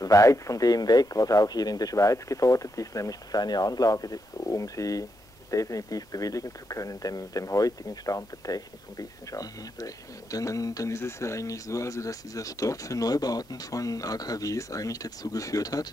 weit von dem weg, was auch hier in der Schweiz gefordert ist, nämlich dass eine Anlage, um sie definitiv bewilligen zu können, dem, dem heutigen Stand der Technik und Wissenschaft entsprechen muss. Dann, dann, dann ist es ja eigentlich so, also dass dieser Stopp für Neubauten von AKWs eigentlich dazu geführt hat,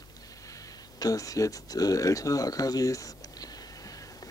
dass jetzt äh, ältere AKWs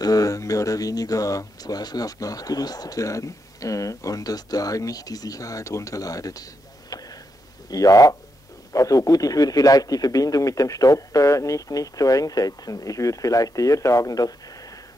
äh, mehr oder weniger zweifelhaft nachgerüstet werden Mhm. und dass da eigentlich die Sicherheit drunter leidet. Ja, also gut, ich würde vielleicht die Verbindung mit dem Stopp äh, nicht, nicht so eng setzen. Ich würde vielleicht eher sagen, dass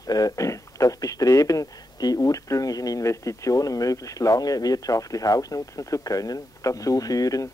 äh, das Bestreben, die ursprünglichen Investitionen möglichst lange wirtschaftlich ausnutzen zu können, dazu führen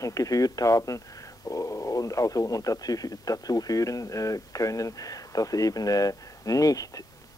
und geführt haben und also und dazu, dazu führen äh, können, dass eben äh, nicht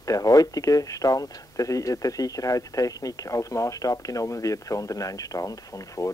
der heutige Stand der, der Sicherheitstechnik als Maßstab genommen wird, sondern ein Stand von vor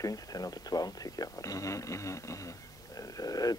15 oder 20 Jahren. Äh,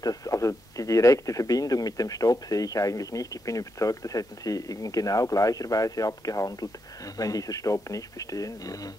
Das, also die direkte Verbindung mit dem Stopp sehe ich eigentlich nicht. Ich bin überzeugt, das hätten Sie in genau gleicher Weise abgehandelt, wenn dieser Stopp nicht bestehen würde.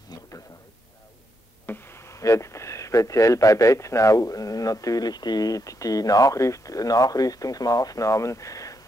Jetzt speziell bei Betznau natürlich die, die Nachrüst, Nachrüstungsmaßnahmen,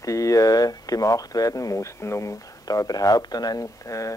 die äh, gemacht werden mussten, um da überhaupt dann ein äh,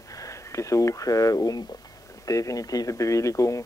Gesuch äh, um definitive Bewilligung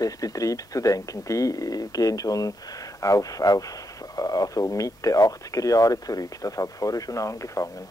des Betriebs zu denken, die äh, gehen schon auf, auf also Mitte 80er Jahre zurück. Das hat vorher schon angefangen.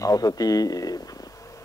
Also die,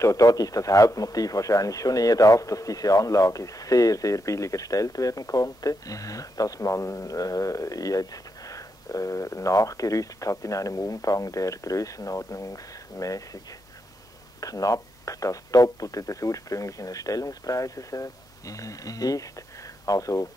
do- dort ist das Hauptmotiv wahrscheinlich schon eher das, dass diese Anlage sehr, sehr billig erstellt werden konnte, dass man äh, jetzt äh, nachgerüstet hat in einem Umfang, der größenordnungsmäßig knapp das Doppelte des ursprünglichen Erstellungspreises äh, ist. Also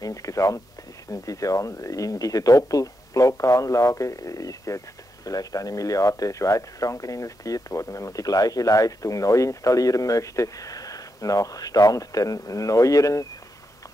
insgesamt ist in diese, An in diese Doppelblockanlage ist jetzt vielleicht eine Milliarde Schweizer Franken investiert worden. Wenn man die gleiche Leistung neu installieren möchte, nach Stand der neueren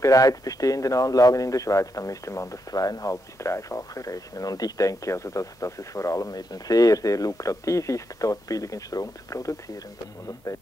bereits bestehenden Anlagen in der Schweiz, dann müsste man das zweieinhalb bis dreifache rechnen. Und ich denke also, dass, dass es vor allem eben sehr, sehr lukrativ ist, dort billigen Strom zu produzieren. Dass man das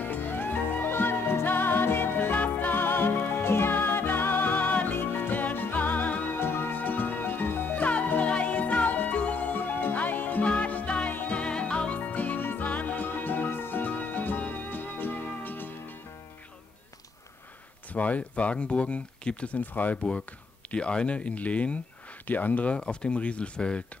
Zwei Wagenburgen gibt es in Freiburg. Die eine in Lehn, die andere auf dem Rieselfeld.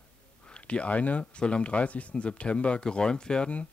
Die eine soll am 30. September geräumt werden.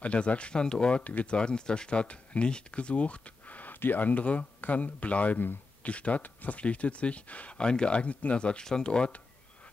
Ein Ersatzstandort wird seitens der Stadt nicht gesucht. Die andere kann bleiben. Die Stadt verpflichtet sich, einen geeigneten Ersatzstandort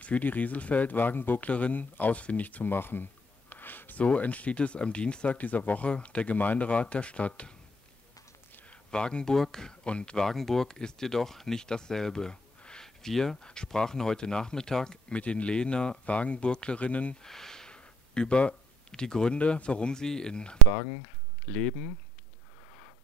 für die Rieselfeld-Wagenburglerinnen ausfindig zu machen. So entschied es am Dienstag dieser Woche der Gemeinderat der Stadt. Wagenburg und Wagenburg ist jedoch nicht dasselbe. Wir sprachen heute Nachmittag mit den Lehner Wagenburglerinnen über die Gründe, warum sie in Wagen leben,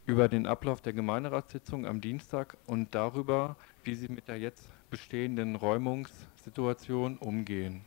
über den Ablauf der Gemeinderatssitzung am Dienstag und darüber, wie sie mit der jetzt bestehenden Räumungssituation umgehen.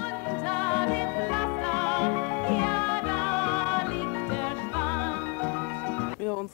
Unter dem Pflaster, ja,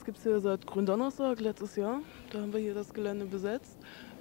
gibt es hier seit Gründonnerstag letztes Jahr. Da haben wir hier das Gelände besetzt.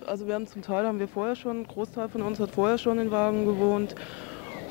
Also wir haben zum Teil haben wir vorher schon, ein Großteil von uns hat vorher schon in Wagen gewohnt.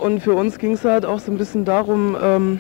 Und für uns ging es halt auch so ein bisschen darum, ähm,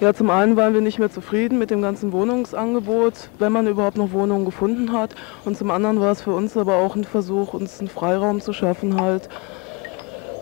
ja, zum einen waren wir nicht mehr zufrieden mit dem ganzen Wohnungsangebot, wenn man überhaupt noch Wohnungen gefunden hat. Und zum anderen war es für uns aber auch ein Versuch, uns einen Freiraum zu schaffen, halt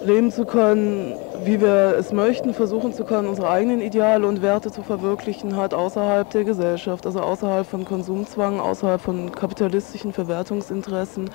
leben zu können, wie wir es möchten, versuchen zu können, unsere eigenen Ideale und Werte zu verwirklichen, halt außerhalb der Gesellschaft, also außerhalb von Konsumzwang, außerhalb von kapitalistischen Verwertungsinteressen.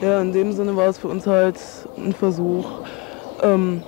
Ja, in dem Sinne war es für uns halt ein Versuch. Ähm,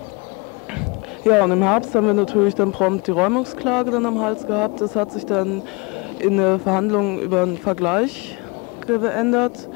ja, und im Herbst haben wir natürlich dann prompt die Räumungsklage dann am Hals gehabt. Das hat sich dann in eine Verhandlung über einen Vergleich geändert.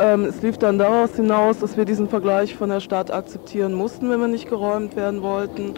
Ähm, es lief dann daraus hinaus, dass wir diesen Vergleich von der Stadt akzeptieren mussten, wenn wir nicht geräumt werden wollten.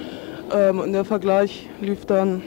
Ähm, und der Vergleich lief dann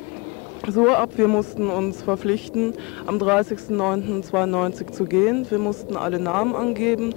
so ab, wir mussten uns verpflichten, am 30.09.92 zu gehen. Wir mussten alle Namen angeben.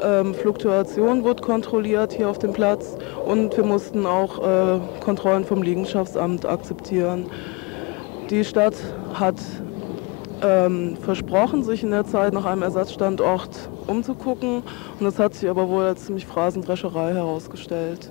Ähm, Fluktuation wurde kontrolliert hier auf dem Platz und wir mussten auch äh, Kontrollen vom Liegenschaftsamt akzeptieren. Die Stadt hat ähm, versprochen, sich in der Zeit nach einem Ersatzstandort umzugucken und das hat sich aber wohl als ziemlich Phrasendrescherei herausgestellt.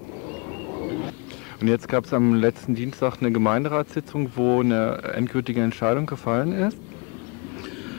Und jetzt gab es am letzten Dienstag eine Gemeinderatssitzung, wo eine endgültige Entscheidung gefallen ist.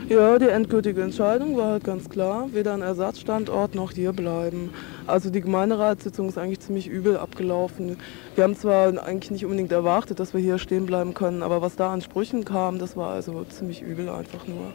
Ja, die endgültige Entscheidung war halt ganz klar, weder ein Ersatzstandort noch hier bleiben. Also die Gemeinderatssitzung ist eigentlich ziemlich übel abgelaufen. Wir haben zwar eigentlich nicht unbedingt erwartet, dass wir hier stehen bleiben können, aber was da an Sprüchen kam, das war also ziemlich übel einfach nur.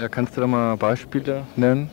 Ja, kannst du da mal Beispiele nennen?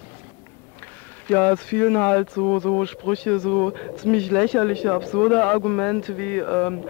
Ja, es fielen halt so, so Sprüche, so ziemlich lächerliche, absurde Argumente wie, ähm,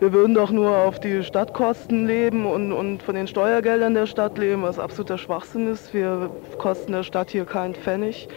wir würden doch nur auf die Stadtkosten leben und, und von den Steuergeldern der Stadt leben, was absoluter Schwachsinn ist. Wir kosten der Stadt hier keinen Pfennig.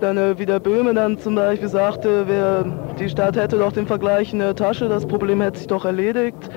Dann, äh, wie der Böhme dann zum Beispiel sagte, wer, die Stadt hätte doch den Vergleich in der Tasche, das Problem hätte sich doch erledigt.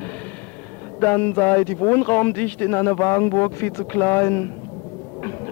Dann sei die Wohnraumdichte in einer Wagenburg viel zu klein.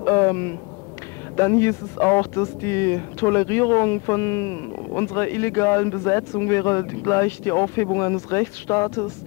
Ähm, dann hieß es auch, dass die Tolerierung von unserer illegalen Besetzung wäre gleich die Aufhebung eines Rechtsstaates.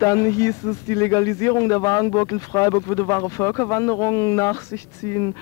Dann hieß es, die Legalisierung der Wagenburg in Freiburg würde wahre Völkerwanderungen nach sich ziehen.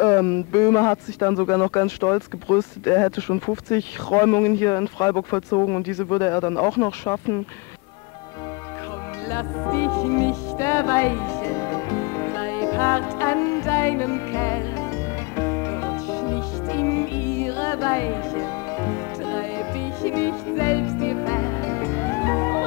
Ähm, Böhme hat sich dann sogar noch ganz stolz gebrüstet, er hätte schon 50 Räumungen hier in Freiburg vollzogen und diese würde er dann auch noch schaffen. Lass dich nicht erweichen, bleib hart an deinem Kern. Rutsch nicht in ihre Weichen, treib dich nicht selbst dir fern.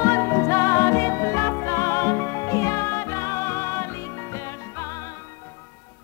Runter mit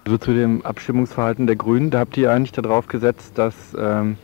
Also zu dem Abstimmungsverhalten der Grünen, da habt ihr eigentlich darauf gesetzt, dass ähm,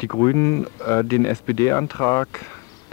die Grünen äh, den SPD-Antrag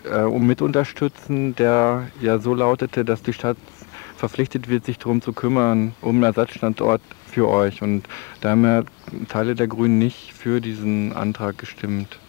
äh, mit unterstützen, der ja so lautete, dass die Stadt verpflichtet wird, sich darum zu kümmern, um einen Ersatzstandort für euch. Und da haben ja Teile der Grünen nicht für diesen Antrag gestimmt.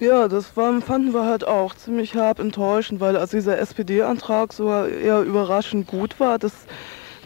Ja, das war, fanden wir halt auch ziemlich herb enttäuschend, weil also dieser SPD-Antrag sogar eher überraschend gut war, dass,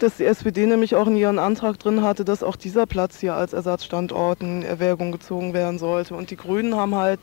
dass die SPD nämlich auch in ihren Antrag drin hatte, dass auch dieser Platz hier als Ersatzstandort in Erwägung gezogen werden sollte. Und die Grünen haben halt,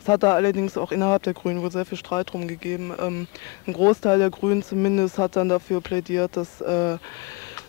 es hat da allerdings auch innerhalb der Grünen wohl sehr viel Streit drum gegeben. Ähm, ein Großteil der Grünen zumindest hat dann dafür plädiert, dass äh,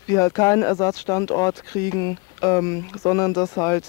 wir halt keinen Ersatzstandort kriegen, ähm, sondern dass halt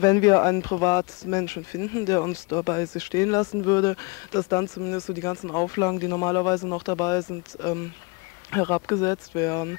wenn wir einen Privatmenschen finden, der uns dabei sich stehen lassen würde, dass dann zumindest so die ganzen Auflagen, die normalerweise noch dabei sind, ähm, herabgesetzt werden.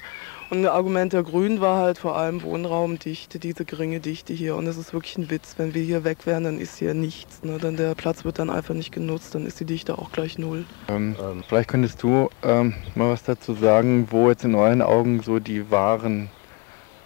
Und ein Argument der Grünen war halt vor allem Wohnraumdichte, diese geringe Dichte hier. Und es ist wirklich ein Witz, wenn wir hier weg wären, dann ist hier nichts. Ne? Dann der Platz wird dann einfach nicht genutzt, dann ist die Dichte auch gleich null. Ähm, vielleicht könntest du ähm, mal was dazu sagen, wo jetzt in euren Augen so die wahren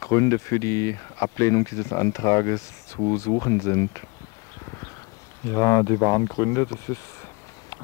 Gründe für die Ablehnung dieses Antrages zu suchen sind. Ja, die wahren Gründe, das ist,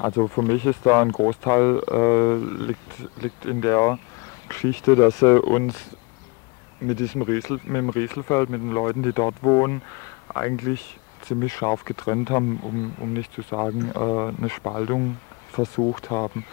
also für mich ist da ein Großteil äh, liegt, liegt in der Geschichte, dass sie uns mit diesem Riesel, mit dem Rieselfeld, mit den Leuten, die dort wohnen, eigentlich ziemlich scharf getrennt haben, um, um nicht zu sagen, äh, eine Spaltung versucht haben.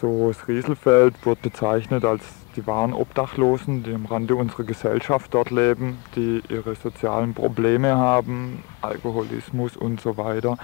So, das Rieselfeld wird bezeichnet als die wahren Obdachlosen, die am Rande unserer Gesellschaft dort leben, die ihre sozialen Probleme haben, Alkoholismus und so weiter.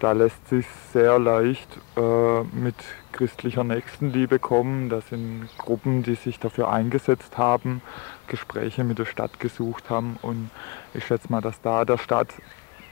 Da lässt sich sehr leicht äh, mit christlicher Nächstenliebe kommen. Das sind Gruppen, die sich dafür eingesetzt haben, Gespräche mit der Stadt gesucht haben. Und ich schätze mal, dass da der Stadt,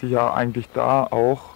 die ja eigentlich da auch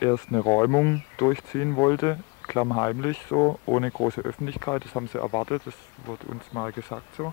erst eine Räumung durchziehen wollte, klammheimlich so, ohne große Öffentlichkeit. Das haben sie erwartet, das wurde uns mal gesagt so.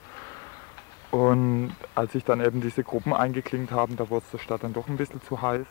Und als sich dann eben diese Gruppen eingeklinkt haben, da wurde es der Stadt dann doch ein bisschen zu heiß.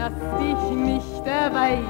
Lass dich nicht erweichen,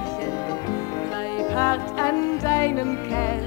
bleib hart an deinem Kern.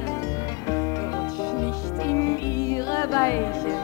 Rutsch nicht in ihre Weichen,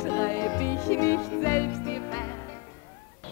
treib dich nicht selbst dir fern.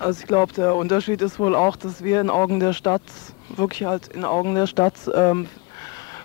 Also ich glaube, der Unterschied ist wohl auch, dass wir in Augen der Stadt, wirklich halt in Augen der Stadt, ähm,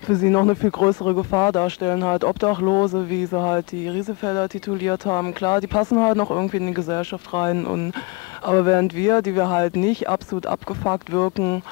für sie noch eine viel größere Gefahr darstellen. Halt Obdachlose, wie sie halt die Riesefelder tituliert haben. Klar, die passen halt noch irgendwie in die Gesellschaft rein. Und, aber während wir, die wir halt nicht absolut abgefuckt wirken,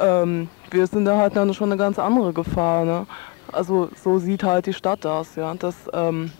ähm, wir sind da halt dann schon eine ganz andere Gefahr. Ne? Also so sieht halt die Stadt das. Ja? Dass, ähm,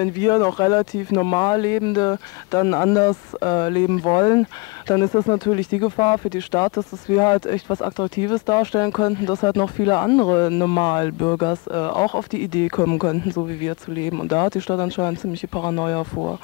wenn wir noch relativ normal Lebende dann anders äh, leben wollen, dann ist das natürlich die Gefahr für die Stadt, dass das wir halt echt was Attraktives darstellen könnten, dass halt noch viele andere Normalbürgers äh, auch auf die Idee kommen könnten, so wie wir zu leben. Und da hat die Stadt anscheinend ziemliche Paranoia vor.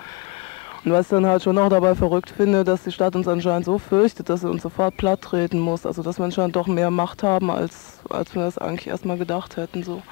Und was ich dann halt schon noch dabei verrückt finde, dass die Stadt uns anscheinend so fürchtet, dass sie uns sofort platt treten muss. Also dass wir anscheinend doch mehr Macht haben, als, als wir das eigentlich erstmal gedacht hätten. So.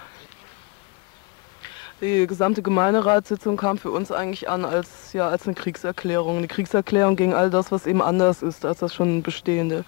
Die gesamte Gemeinderatssitzung kam für uns eigentlich an als, ja, als eine Kriegserklärung. Eine Kriegserklärung gegen all das, was eben anders ist als das schon Bestehende.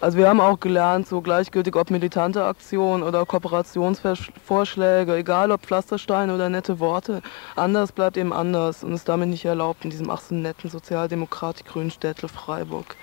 Also wir haben auch gelernt, so gleichgültig ob militante Aktionen oder Kooperationsvorschläge, egal ob Pflastersteine oder nette Worte, anders bleibt eben anders und ist damit nicht erlaubt in diesem ach so netten sozialdemokratik-grünen Städtel Freiburg.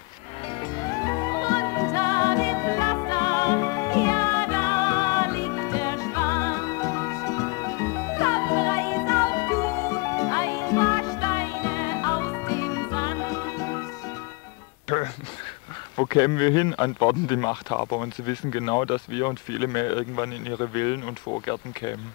Wo kämen wir hin? antworten die Machthaber und sie wissen genau, dass wir und viele mehr irgendwann in ihre Villen und Vorgärten kämen.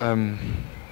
Ähm,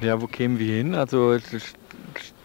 ja, wo kämen wir hin? Also es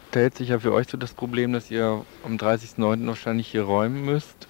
stellt sich ja für euch so das Problem, dass ihr am 30.09. wahrscheinlich hier räumen müsst.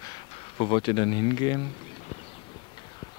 Wo wollt ihr denn hingehen?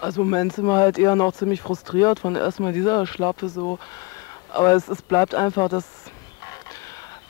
Also im Moment sind wir halt eher noch ziemlich frustriert von erstmal dieser Schlappe so. Aber es, es bleibt einfach das,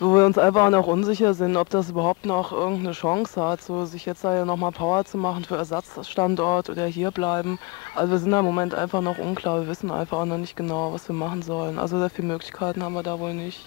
wo wir uns einfach noch unsicher sind, ob das überhaupt noch irgendeine Chance hat, so sich jetzt da ja nochmal Power zu machen für Ersatzstandort oder hier bleiben. Also wir sind da im Moment einfach noch unklar, wir wissen einfach auch noch nicht genau, was wir machen sollen. Also sehr viele Möglichkeiten haben wir da wohl nicht.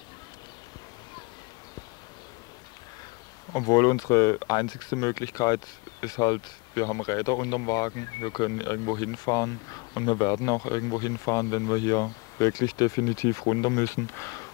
Obwohl unsere einzigste Möglichkeit ist halt, wir haben Räder unterm Wagen, wir können irgendwo hinfahren und wir werden auch irgendwo hinfahren, wenn wir hier wirklich definitiv runter müssen.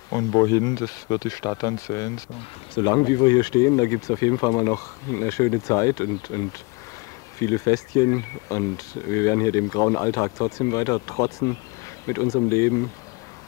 Und wohin, das wird die Stadt dann sehen. So. Solange wie wir hier stehen, da gibt es auf jeden Fall mal noch eine schöne Zeit und, und viele Festchen. Und wir werden hier dem grauen Alltag trotzdem weiter trotzen mit unserem Leben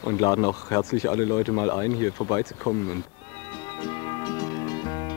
und laden auch herzlich alle Leute mal ein, hier vorbeizukommen. Und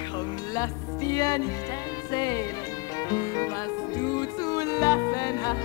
Komm, lass dir nicht erzählen, was du zu lassen hast.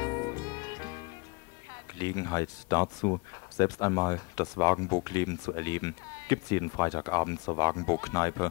Gelegenheit dazu, selbst einmal das Wagenburg-Leben zu erleben, gibt's jeden Freitagabend zur Wagenburg-Kneipe.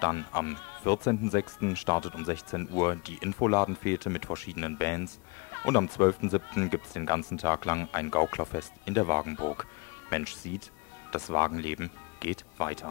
Dann am 14.06. startet um 16 Uhr die Infoladenfete mit verschiedenen Bands. Und am 12.07. gibt's den ganzen Tag lang ein Gauklerfest in der Wagenburg. Mensch sieht, das Wagenleben geht weiter.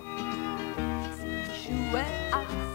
Aus.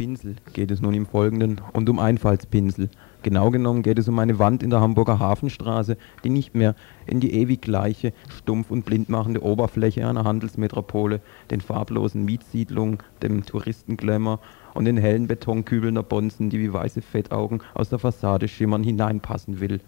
Pinsel geht es nun im Folgenden und um Einfallspinsel. Genau genommen geht es um eine Wand in der Hamburger Hafenstraße, die nicht mehr in die ewig gleiche, stumpf und blind machende Oberfläche einer Handelsmetropole, den farblosen Mietssiedlungen, dem Touristenglamour und den hellen Betonkübeln der Bonzen, die wie weiße Fettaugen aus der Fassade schimmern, hineinpassen will.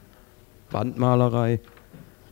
Wandmalerei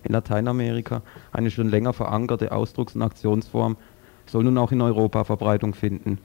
in Lateinamerika, eine schon länger verankerte Ausdrucks- und Aktionsform, soll nun auch in Europa Verbreitung finden.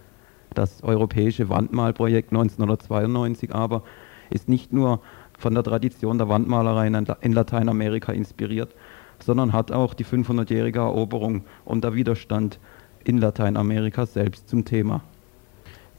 Das europäische Wandmalprojekt 1992 aber ist nicht nur von der Tradition der Wandmalerei in La- in Lateinamerika inspiriert, sondern hat auch die 500-jährige Eroberung und der Widerstand in Lateinamerika selbst zum Thema.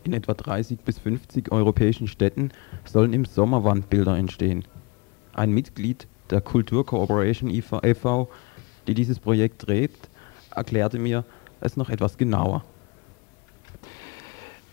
In etwa 30 bis 50 europäischen Städten sollen im Sommer Wandbilder entstehen. Ein Mitglied der Kultur Cooperation e.V., die dieses Projekt trägt, erklärte mir es noch etwas genauer.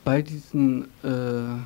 Bei diesen äh,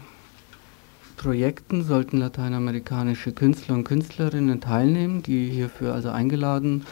Projekten sollten lateinamerikanische Künstler und Künstlerinnen teilnehmen, die hierfür also eingeladen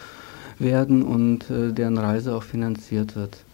werden und äh, deren Reise auch finanziert wird.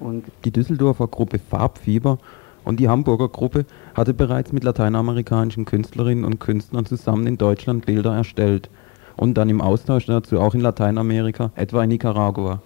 Und Die Düsseldorfer Gruppe Farbfieber und die Hamburger Gruppe hatte bereits mit lateinamerikanischen Künstlerinnen und Künstlern zusammen in Deutschland Bilder erstellt und dann im Austausch dazu auch in Lateinamerika, etwa in Nicaragua.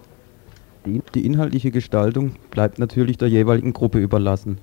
Die, inhaltliche Gestaltung bleibt natürlich der jeweiligen Gruppe überlassen.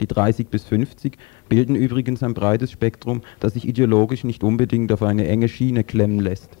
Die 30 bis 50 bilden übrigens ein breites Spektrum, das sich ideologisch nicht unbedingt auf eine enge Schiene klemmen lässt.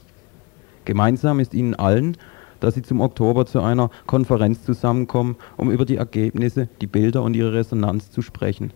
Gemeinsam ist ihnen allen, dass sie zum Oktober zu einer Konferenz zusammenkommen, um über die Ergebnisse, die Bilder und ihre Resonanz zu sprechen.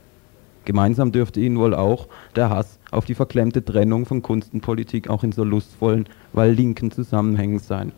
Gemeinsam dürfte ihnen wohl auch der Hass auf die verklemmte Trennung von Kunst und Politik auch in so lustvollen, weil linken Zusammenhängen sein.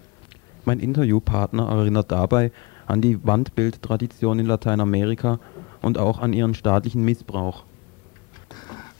Mein Interviewpartner erinnert dabei an die Wandbildtradition in Lateinamerika und auch an ihren staatlichen Missbrauch.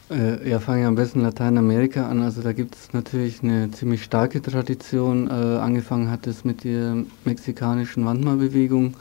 Äh, ja, fangen wir am besten Lateinamerika an. Also da gibt es natürlich eine ziemlich starke Tradition. Äh, angefangen hat es mit der mexikanischen Wandmalbewegung,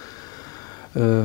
äh,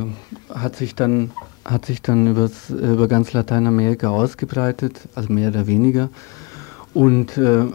hat sich dann hat sich dann übers, über ganz Lateinamerika ausgebreitet, also mehr oder weniger. Und äh,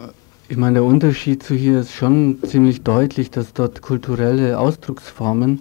ich meine, der Unterschied zu hier ist schon ziemlich deutlich, dass dort kulturelle Ausdrucksformen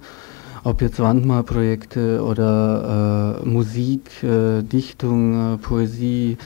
ob jetzt Wandmalprojekte oder äh, Musik, äh, Dichtung, äh, Poesie,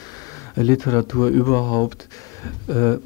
äh, Literatur überhaupt, äh,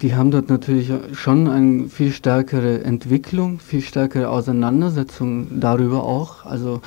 die haben dort natürlich schon eine viel stärkere Entwicklung, viel stärkere Auseinandersetzung darüber auch. Also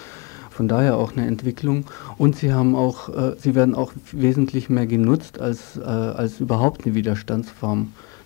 von daher auch eine Entwicklung. Und sie haben auch, äh, sie werden auch wesentlich mehr genutzt als, äh, als überhaupt eine Widerstandsform.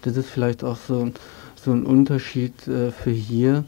Das ist vielleicht auch so, so ein Unterschied äh, für hier,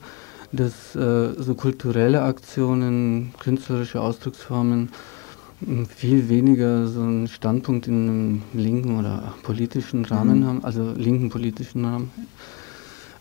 dass äh, so kulturelle Aktionen, künstlerische Ausdrucksformen mh, viel weniger so einen Standpunkt in einem linken oder politischen Rahmen Mhm. haben, also linken politischen Rahmen,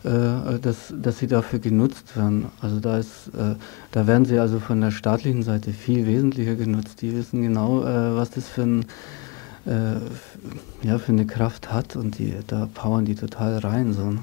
dass, dass sie dafür genutzt werden. Also da ist, äh, da werden sie also von der staatlichen Seite viel wesentlicher genutzt. Die wissen genau, äh, was das für, ein, äh, ja, für eine Kraft hat und die, da powern die total rein. So. ne?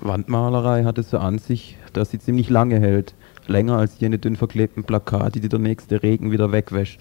Wandmalerei hat es so an sich, dass sie ziemlich lange hält. Länger als jene dünn verklebten Plakate, die der nächste Regen wieder wegwäscht.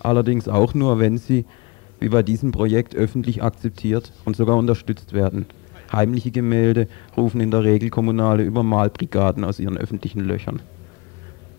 Allerdings auch nur, wenn sie, wie bei diesem Projekt, öffentlich akzeptiert und sogar unterstützt werden. Heimliche Gemälde rufen in der Regel kommunale Übermalbrigaden aus ihren öffentlichen Löchern.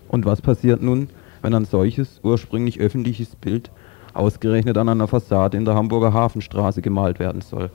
Und was passiert nun, wenn ein solches ursprünglich öffentliches Bild ausgerechnet an einer Fassade in der Hamburger Hafenstraße gemalt werden soll?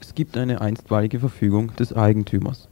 Es gibt eine einstweilige Verfügung des Eigentümers.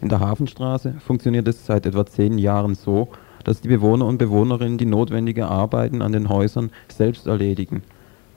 In der Hafenstraße funktioniert es seit etwa zehn Jahren so, dass die Bewohner und Bewohnerinnen die notwendigen Arbeiten an den Häusern selbst erledigen.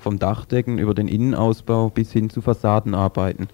Vom Dachdecken über den Innenausbau bis hin zu Fassadenarbeiten.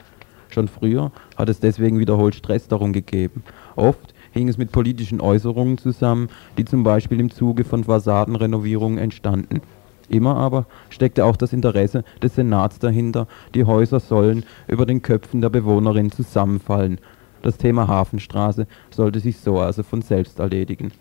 Schon früher hat es deswegen wiederholt Stress darum gegeben. Oft hing es mit politischen Äußerungen zusammen, die zum Beispiel im Zuge von Fassadenrenovierungen entstanden. Immer aber steckte auch das Interesse des Senats dahinter, die Häuser sollen über den Köpfen der Bewohnerin zusammenfallen. Das Thema Hafenstraße sollte sich so also von selbst erledigen.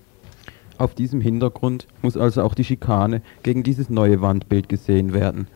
Auf diesem Hintergrund muss also auch die Schikane gegen dieses neue Wandbild gesehen werden.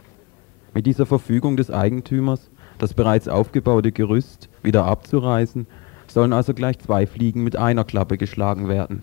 Mit dieser Verfügung des Eigentümers, das bereits aufgebaute Gerüst wieder abzureißen, sollen also gleich zwei Fliegen mit einer Klappe geschlagen werden.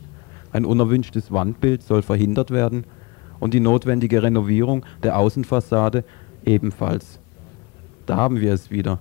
Ein unerwünschtes Wandbild soll verhindert werden und die notwendige Renovierung der Außenfassade ebenfalls. Da haben wir es wieder.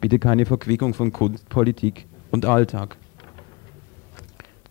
Bitte keine Verquickung von Kunst, Politik und Alltag.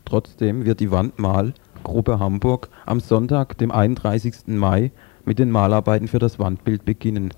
Trotzdem wird die Wandmal Gruppe Hamburg am Sonntag, dem 31. Mai, mit den Malarbeiten für das Wandbild beginnen.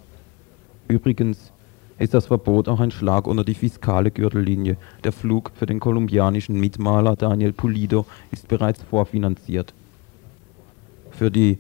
Übrigens ist das Verbot auch ein Schlag unter die fiskale Gürtellinie. Der Flug für den kolumbianischen Mitmaler Daniel Pulido ist bereits vorfinanziert. Für die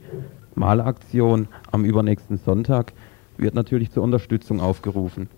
Malaktion am übernächsten Sonntag wird natürlich zur Unterstützung aufgerufen.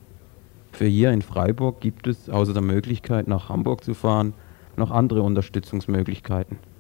Für hier in Freiburg gibt es außer der Möglichkeit, nach Hamburg zu fahren, noch andere Unterstützungsmöglichkeiten.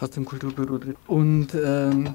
Aus dem Kulturbüro drin. Und ähm,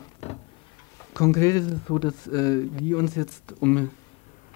konkret ist es so, dass äh, die uns jetzt um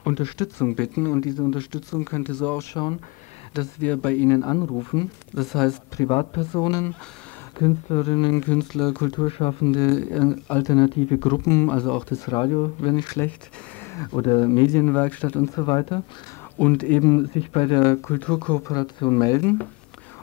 Unterstützung bitten und diese Unterstützung könnte so ausschauen, dass wir bei ihnen anrufen. Das heißt Privatpersonen, Künstlerinnen, Künstler, Kulturschaffende, äh, alternative Gruppen, also auch das Radio wäre nicht schlecht, oder Medienwerkstatt und so weiter. Und eben sich bei der Kulturkooperation melden,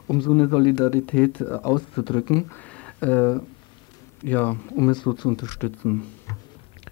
um so eine Solidarität äh, auszudrücken, äh, ja, um es so zu unterstützen.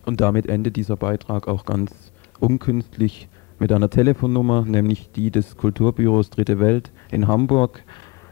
Und damit endet dieser Beitrag auch ganz unkünstlich mit einer Telefonnummer, nämlich die des Kulturbüros Dritte Welt in Hamburg.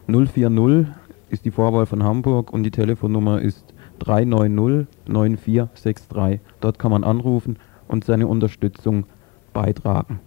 040 ist die Vorwahl von Hamburg und die Telefonnummer ist 390 9463. Dort kann man anrufen und seine Unterstützung beitragen.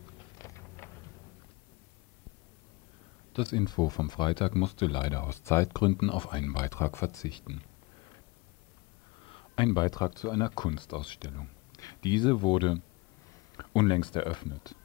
Das Info vom Freitag musste leider aus Zeitgründen auf einen Beitrag verzichten. Ein Beitrag zu einer Kunstausstellung. Diese wurde unlängst eröffnet.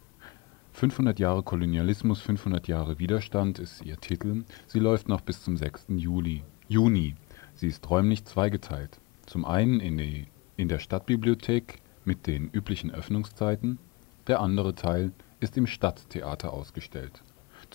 500 Jahre Kolonialismus, 500 Jahre Widerstand ist ihr Titel. Sie läuft noch bis zum 6. Juli, Juni. Sie ist räumlich zweigeteilt. Zum einen in, die, in der Stadtbibliothek mit den üblichen Öffnungszeiten. Der andere Teil ist im Stadttheater ausgestellt.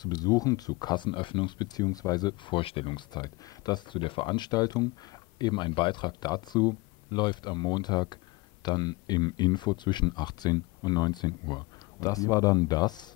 Zu besuchen zu Kassenöffnungs- bzw. Vorstellungszeit. Das zu der Veranstaltung. Eben ein Beitrag dazu läuft am Montag dann im Info zwischen 18 und 19 Uhr. Das war dann das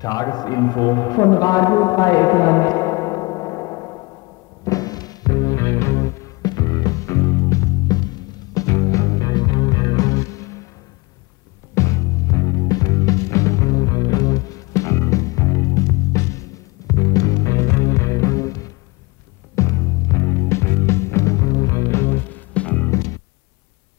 Tagesinfo von Radio Dreieckland.